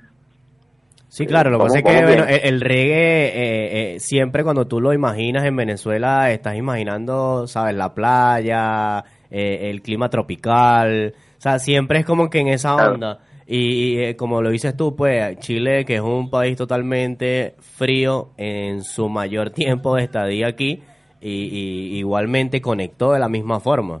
Sí, claro, lo que pasa es que bueno, el, reggae, eh, eh, siempre cuando tú lo imaginas en Venezuela, estás imaginando, ¿sabes? La playa, eh, el clima tropical, o sea, siempre es como que en esa Claro. onda. Y, y, eh, como lo dices tú, pues Chile, que es un país totalmente frío en su mayor tiempo de estadía aquí, y, y igualmente conectó de la misma forma.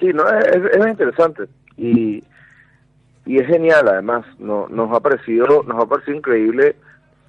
Sí, no, es, es interesante y, y es genial además, no, nos ha parecido nos ha parecido increíble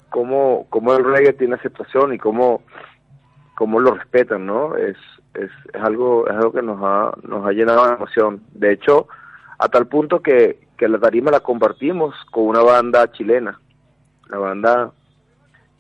cómo, cómo el reggae tiene aceptación y cómo, cómo lo respetan, ¿no? Es, es, es algo es algo que nos ha, nos ha llenado de emoción. De hecho, a tal punto que, que la tarima la compartimos con una banda chilena, la banda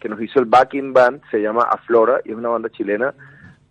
que nos hizo el backing band se llama Aflora y es una banda chilena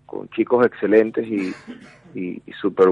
con chicos excelentes y, y, y súper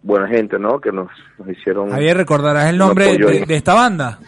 buena gente, ¿no? Que nos, nos hicieron... Javier, ¿recordarás el nombre de, esta banda?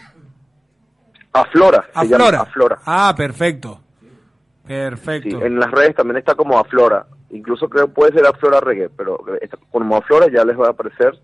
Aflora, se llama Aflora. Aflora. Ah, perfecto. Sí, Perfecto. en las redes también está como Aflora. Incluso creo que puede ser Aflora Reggae, pero como Aflora ya les va a aparecer.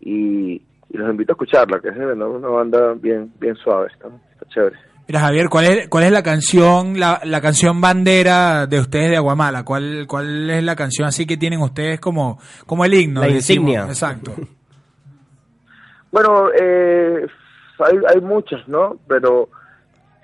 Y, y los invito a escucharla, que es una banda bien bien suave, está, está chévere. Mira, Javier, ¿cuál es, cuál es la canción, la, la canción bandera de ustedes de Aguamala? ¿Cuál, ¿Cuál es la canción así que tienen ustedes como, como el himno? La decimos? insignia. Exacto. Bueno, eh, hay, hay muchas, ¿no? Pero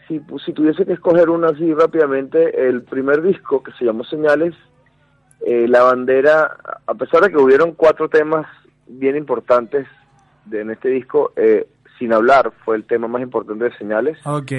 si, si tuviese que escoger una así rápidamente, el primer disco que se llamó Señales, eh, la bandera, a pesar de que hubieron cuatro temas bien importantes de, en este disco, eh, Sin hablar fue el tema más importante de Señales. Ok.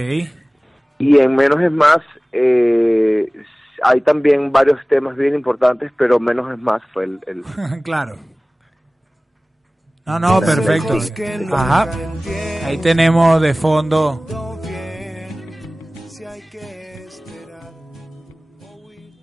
Y en Menos es Más eh, hay también varios temas bien importantes, pero Menos es Más fue el... el- claro. No, no, perfecto. Ajá. Ahí tenemos de fondo.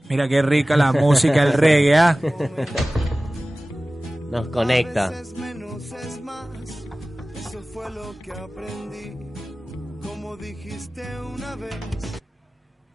Mira qué rica la música, el reggae, ¿ah? Nos conecta. Fue lo que aprendí. Como dijiste una vez.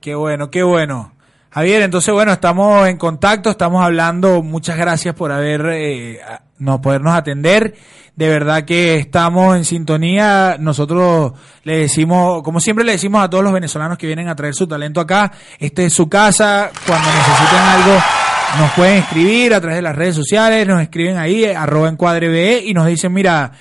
Qué bueno, qué bueno. Javier, entonces bueno, estamos en contacto, estamos hablando. Muchas gracias por haber eh, no podernos atender. De verdad que estamos en sintonía. Nosotros le decimos, como siempre le decimos a todos los venezolanos que vienen a traer su talento acá, este es su casa. Cuando necesiten algo nos pueden escribir a través de las redes sociales, nos escriben ahí, eh, arroba encuadre BE, y nos dicen, mira,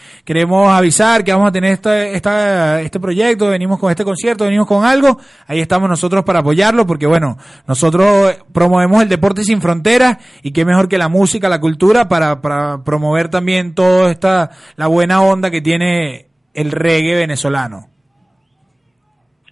queremos avisar que vamos a tener esta, esta, este proyecto, venimos con este concierto, venimos con algo, ahí estamos nosotros para apoyarlo, porque bueno, nosotros promovemos el deporte sin fronteras, y qué mejor que la música, la cultura, para, para promover también toda esta, la buena onda que tiene el reggae venezolano.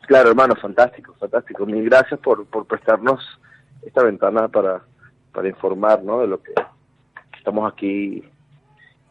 Claro, hermano, fantástico, fantástico. Mil gracias por, por prestarnos esta ventana para, para informar ¿no? de lo que estamos aquí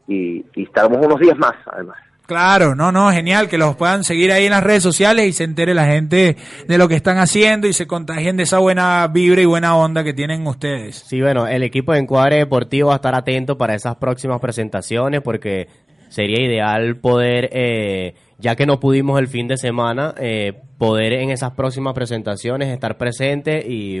y, y estaremos unos días más, además. Claro, no, no, genial, que los puedan seguir ahí en las redes sociales y se entere la gente de lo que están haciendo y se contagien de esa buena vibra y buena onda que tienen ustedes. Sí, bueno, el equipo de Encuadre Deportivo va a estar atento para esas próximas presentaciones porque sería ideal poder, eh, ya que no pudimos el fin de semana, eh, poder en esas próximas presentaciones estar presente y,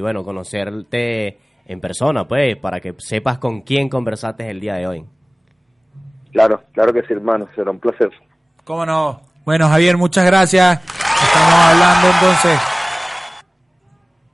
bueno, conocerte en persona, pues, para que sepas con quién conversaste el día de hoy. Claro, claro que sí, hermano, será un placer. ¿Cómo no? Bueno, Javier, muchas gracias. Estamos hablando entonces.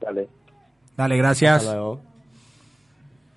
Dale. Dale, gracias. Hasta luego.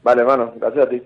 Vale, hermano, gracias a ti.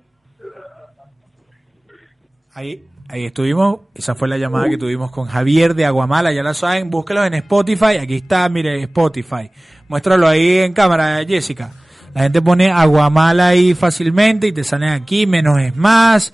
Ahí, ahí estuvimos. Esa fue la llamada que tuvimos con Javier de Aguamala. Ya la saben, búsquelos en Spotify. Aquí está, mire, Spotify. Muéstralo ahí en cámara, Jessica. La gente pone Aguamala ahí fácilmente y te salen aquí, menos es más.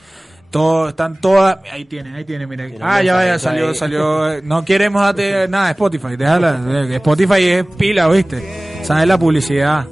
Todo, están todas, ahí tienen, ahí tienen, mira. Ah, ya vaya, salió, salió. No queremos darte nada, Spotify, déjala. Spotify es pila, ¿viste? Sabes la publicidad.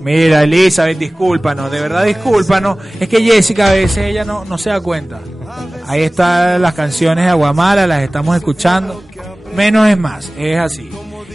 Mira, Elizabeth, discúlpanos, de verdad discúlpanos. Es que Jessica a veces ella no, no se da cuenta. Ahí están las canciones de Aguamala, las estamos escuchando. Menos es más, es así.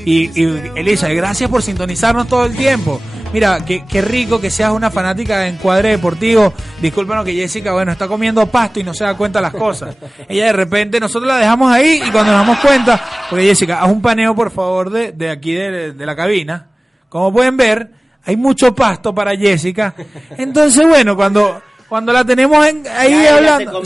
Y, y Elizabeth, gracias por sintonizarnos todo el tiempo. Mira, qué, qué rico que seas una fanática de encuadre deportivo. Discúlpanos que Jessica, bueno, está comiendo pasto y no se da cuenta las cosas. Ella de repente, nosotros la dejamos ahí y cuando nos damos cuenta, porque Jessica, haz un paneo por favor de, de aquí de, de la cabina. Como pueden ver, hay mucho pasto para Jessica. Entonces, bueno, cuando cuando la tenemos en- ahí Ya hablando.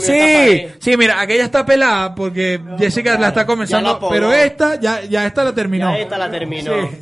Sí, sí, mira, aquella está pelada porque Jessica la está comenzando, pero esta ya ya esta la terminó. Ya esta la terminó. Sí.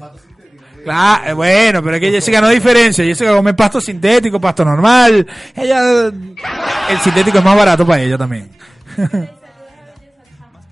Claro, eh, bueno, pero es que Jessica no diferencia. Jessica come pasto sintético, pasto normal. Ella, el sintético es más barato para ella también.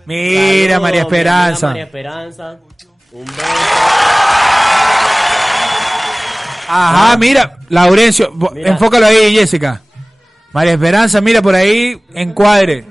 Mira, María Esperanza. María Esperanza. Un beso. Ajá, mira, Laurencio, Mira. enfócalo ahí, Jessica. María Esperanza, mira por ahí, encuadre.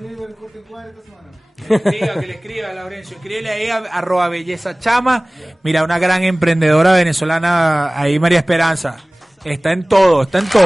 Diga que le escriba, Laurencio. Escríbele ahí a arroba belleza chama. Mira, una gran emprendedora venezolana ahí, María Esperanza. Está en todo, está en todo.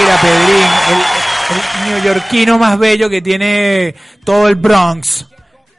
Mira, Pedrín, el, neoyorquino más bello que tiene todo el Bronx.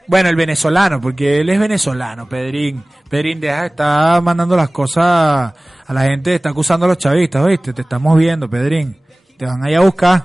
Bueno, el venezolano, porque él es venezolano, Pedrín. Pedrín, deja, está mandando las cosas a la gente, está acusando a los chavistas, ¿oíste? Te estamos viendo, Pedrín. Te van a ir a buscar.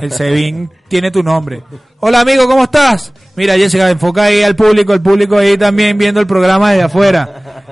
El Sebin tiene tu nombre. Hola, amigo, ¿cómo estás? Mira, Jessica, enfoca ahí al público, el público ahí también viendo el programa desde afuera.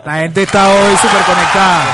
La gente está hoy súper conectada.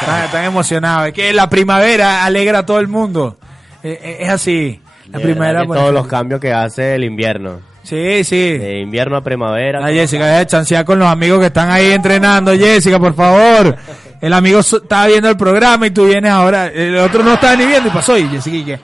Están, están emocionados. Es que la primavera alegra a todo el mundo. Eh, eh, es así. La primavera. todos los cambios que hace el invierno. Sí, sí. De invierno a primavera. Ah, Jessica, chancear con los amigos que están ahí entrenando. Jessica, por favor. El amigo so- estaba viendo el programa y tú vienes ahora. El otro no estaba ni viendo y pasó. Y Jessica, ¿y qué?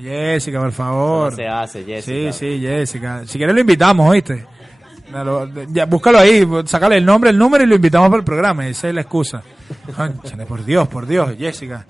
Jessica, por favor. No se hace, Sí, Jessica. sí, Jessica. Si quieres lo invitamos, ¿oíste? Ya lo- ya, búscalo ahí, sácale el nombre, el número y lo invitamos para el programa. Esa es la excusa. Por Dios, por Dios, Jessica.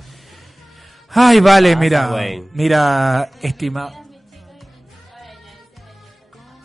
Ay, vale, mira, güey. mira, estimado.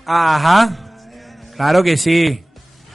Ajá, claro que sí.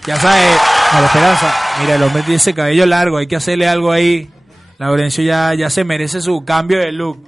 Ya sabes, María Esperanza, mira, el hombre tiene ese cabello largo, hay que hacerle algo ahí. Laurencio ya, ya se merece su cambio de look.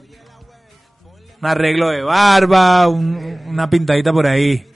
Un arreglo de barba, un- una pintadita por ahí.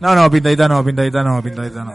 No, no, pintadita no, pintadita no, pintadita no.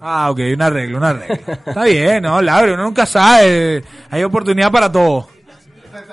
Ah, ok, un arreglo, un arreglo. Está bien, no, Laure, uno nunca sabe. Hay oportunidad para todo.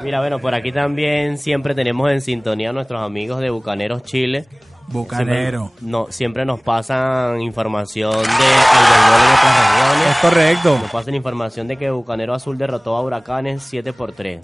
Mira, bueno, por aquí también siempre tenemos en sintonía a nuestros amigos de Bucaneros Chile. Bucanero. Siempre, no, siempre nos pasan información de en otras Es regiones. correcto. Nos pasan información de que Bucanero Azul derrotó a Huracanes 7 por 3.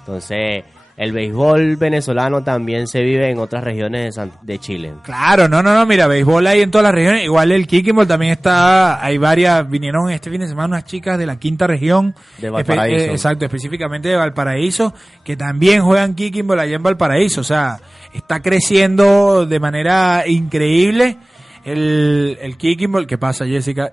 Entonces, el béisbol venezolano también se vive en otras regiones de, San- de Chile. Claro, no, no, no, mira, béisbol hay en todas las regiones. Igual el kicking ball también está, hay varias, vinieron este fin de semana unas chicas de la quinta región. De Valparaíso. Espe- eh, exacto, específicamente de Valparaíso, que también juegan kicking ball allá en Valparaíso. O sea, está creciendo de manera increíble el, el kicking ball. ¿Qué pasa, Jessica?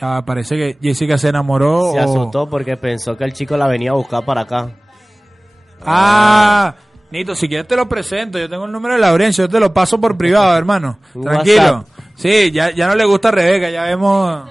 Ya parece que Jessica se enamoró. Se o- asustó porque pensó que el chico la venía a buscar para acá. Ah, Nito, si quieres te lo presento. Yo tengo el número de Laurencio, yo te lo paso por privado, hermano. Tranquilo. WhatsApp. Sí, ya, ya no le gusta a Rebeca, ya vemos.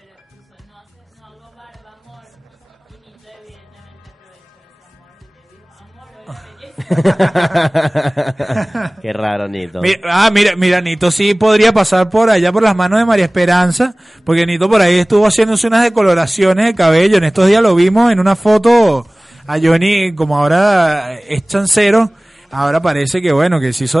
Qué raro, Nito. Ah, mira, mira, Nito sí podría pasar por allá por las manos de María Esperanza, porque Nito por ahí estuvo haciéndose unas decoloraciones de cabello. En estos días lo vimos en una foto a Johnny, como ahora es chancero, ahora parece que bueno, que se hizo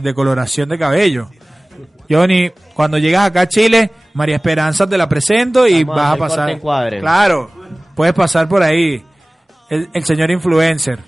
decoloración de cabello. Johnny, cuando llegas acá a Chile, María Esperanza te la presento y Vamos vas a pasar. Claro, puedes pasar por ahí. El, el señor influencer.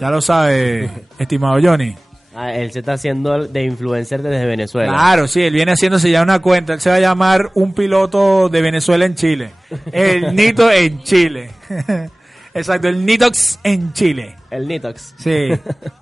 Ya lo sabe, estimado Johnny. Ah, él se está haciendo de influencer desde Venezuela. Claro, sí, él viene haciéndose ya una cuenta. Él se va a llamar un piloto de Venezuela en Chile. El Nito en Chile. Exacto, el Nitox en Chile. El Nitox. Sí,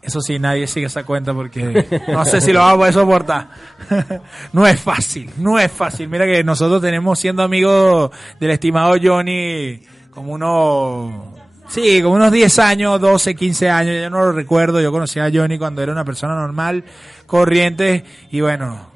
eso sí, nadie sigue esa cuenta porque no sé si lo vamos a poder soportar. No es fácil, no es fácil. Mira que nosotros tenemos siendo amigos del estimado Johnny como unos, sí, como unos 10 años, 12, 15 años, yo no lo recuerdo. Yo conocí a Johnny cuando era una persona normal, corriente y bueno.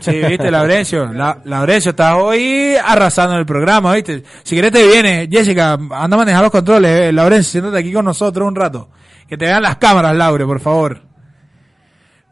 Sí, viste, Laurencio. La, Laurencio, estás hoy arrasando en el programa, viste. Si quieres te vienes, Jessica, anda a manejar los controles. eh. Laurencio, siéntate aquí con nosotros un rato. Que te vean las cámaras, Laure, por favor.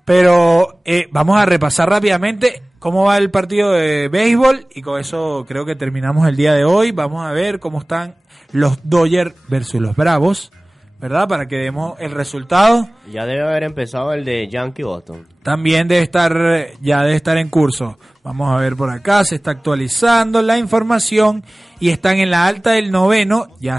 Pero eh, vamos a repasar rápidamente cómo va el partido de béisbol y con eso creo que terminamos el día de hoy. Vamos a ver cómo están los Dodgers versus los Bravos, ¿verdad? Para que demos el resultado. Ya debe haber empezado el de Yankee Boston. También debe estar, ya debe estar en curso. Vamos a ver por acá, se está actualizando la información y están en la alta del noveno. Ya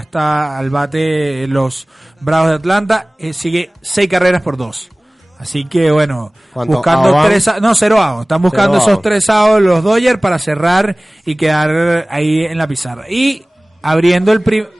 está al bate los Bravos de Atlanta. eh, sigue seis carreras por dos. Así que bueno, ¿Cuánto buscando tres, no, cero outs. Están buscando Cero esos tres outs los Dodgers para cerrar y quedar ahí en la pizarra. Y abriendo el primer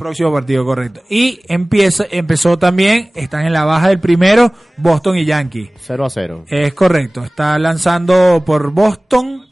próximo partido, correcto. Y empieza, empezó también, están en la baja del primero, Boston y Yankee. 0 a 0. Es correcto, está lanzando por Boston,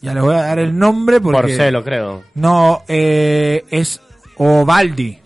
ya les voy a dar el nombre porque... Porcelo, creo. No, eh, es Ovaldi.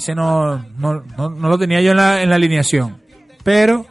Ese no, no, no, no lo tenía yo en la, en la alineación. Pero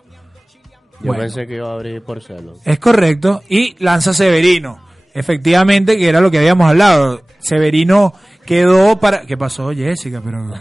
Yo Bueno. pensé que iba a abrir Porcelo. es correcto. Y lanza Severino. Efectivamente, que era lo que habíamos hablado. Severino quedó para... ¿Qué pasó, Jessica? Pero...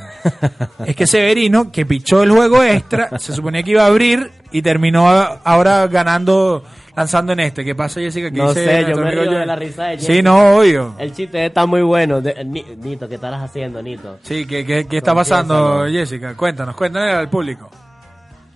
es que Severino, que pichó el juego extra, se suponía que iba a abrir y terminó ahora ganando, lanzando en este. ¿Qué pasa, Jessica? ¿Qué No dice sé, yo me río de la risa de Sí, Jessica. no, obvio. El chiste está muy bueno. De- Ni- Nito, ¿qué estarás haciendo, Nito? Sí, ¿qué, qué, qué está pasando, Jessica? Cuéntanos, cuéntanos al público.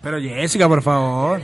Pero Jessica, por favor.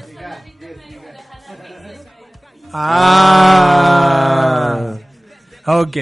Ah. Ok.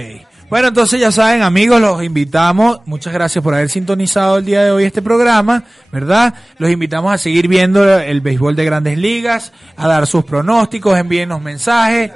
Bueno, entonces ya saben, amigos, los invitamos. Muchas gracias por haber sintonizado el día de hoy este programa, ¿verdad? Los invitamos a seguir viendo el béisbol de grandes ligas, a dar sus pronósticos, envíenos mensajes.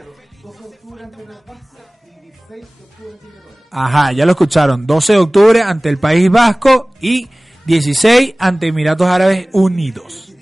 Ajá, ya lo escucharon. 12 de octubre ante el País Vasco y 16 ante Emiratos Árabes Unidos.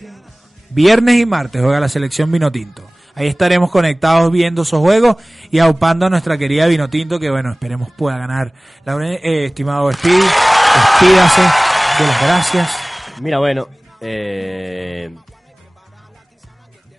Viernes y martes juega la selección Vinotinto. Ahí estaremos conectados viendo esos juegos y aupando a nuestra querida Vinotinto que bueno, esperemos pueda ganar. Laure- eh, estimado Speedy, despídase de las gracias. Mira, bueno, eh,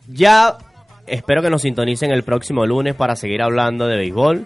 ya espero que nos sintonicen el próximo lunes para seguir hablando de béisbol,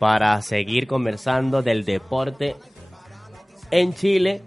para seguir conversando del deporte en Chile,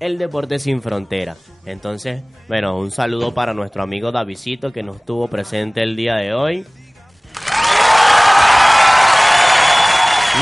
el deporte sin frontera. Entonces, bueno, un saludo para nuestro amigo Davidito que nos estuvo presente el día de hoy.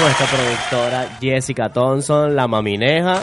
Nuestra productora Jessica Thompson, la mamineja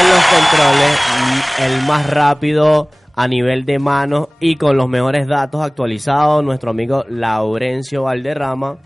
en los controles, mm, el más rápido a nivel de manos y con los mejores datos actualizados, nuestro amigo Laurencio Valderrama.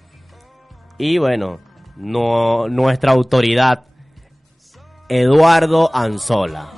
Y bueno, no- nuestra autoridad, Eduardo Anzola.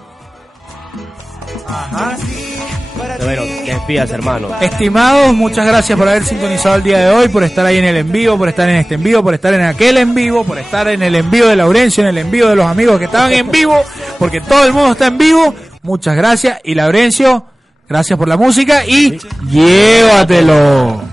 Bueno, despídase, hermano. Estimados, muchas gracias por haber sintonizado el día de hoy, por estar ahí en el en vivo, por estar en este en vivo, por estar en aquel en vivo, por estar en el envío de Laurencio, en el envío de los amigos que estaban en vivo, porque todo el mundo está en vivo. Muchas gracias. Y Laurencio, gracias por la música y llévatelo.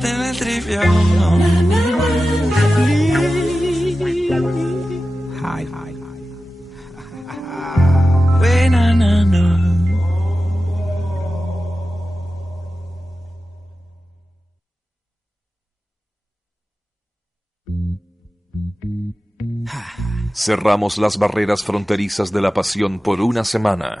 Cerramos las barreras fronterizas de la pasión por una semana.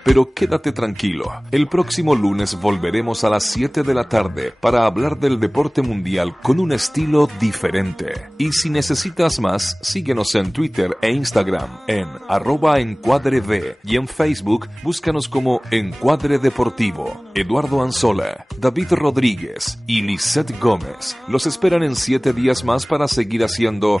Pero quédate tranquilo, el próximo lunes volveremos a las 7 de la tarde para hablar del deporte mundial con un estilo diferente. Y si necesitas más, síguenos en Twitter e Instagram en arroba encuadred y en Facebook búscanos como Encuadre Deportivo. Eduardo Anzola, David Rodríguez y Lisette Gómez los esperan en 7 días más para seguir haciendo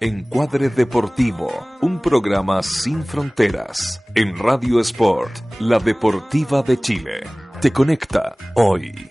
Encuadre Deportivo, un programa sin fronteras en Radio Sport, la deportiva de Chile. Te conecta hoy.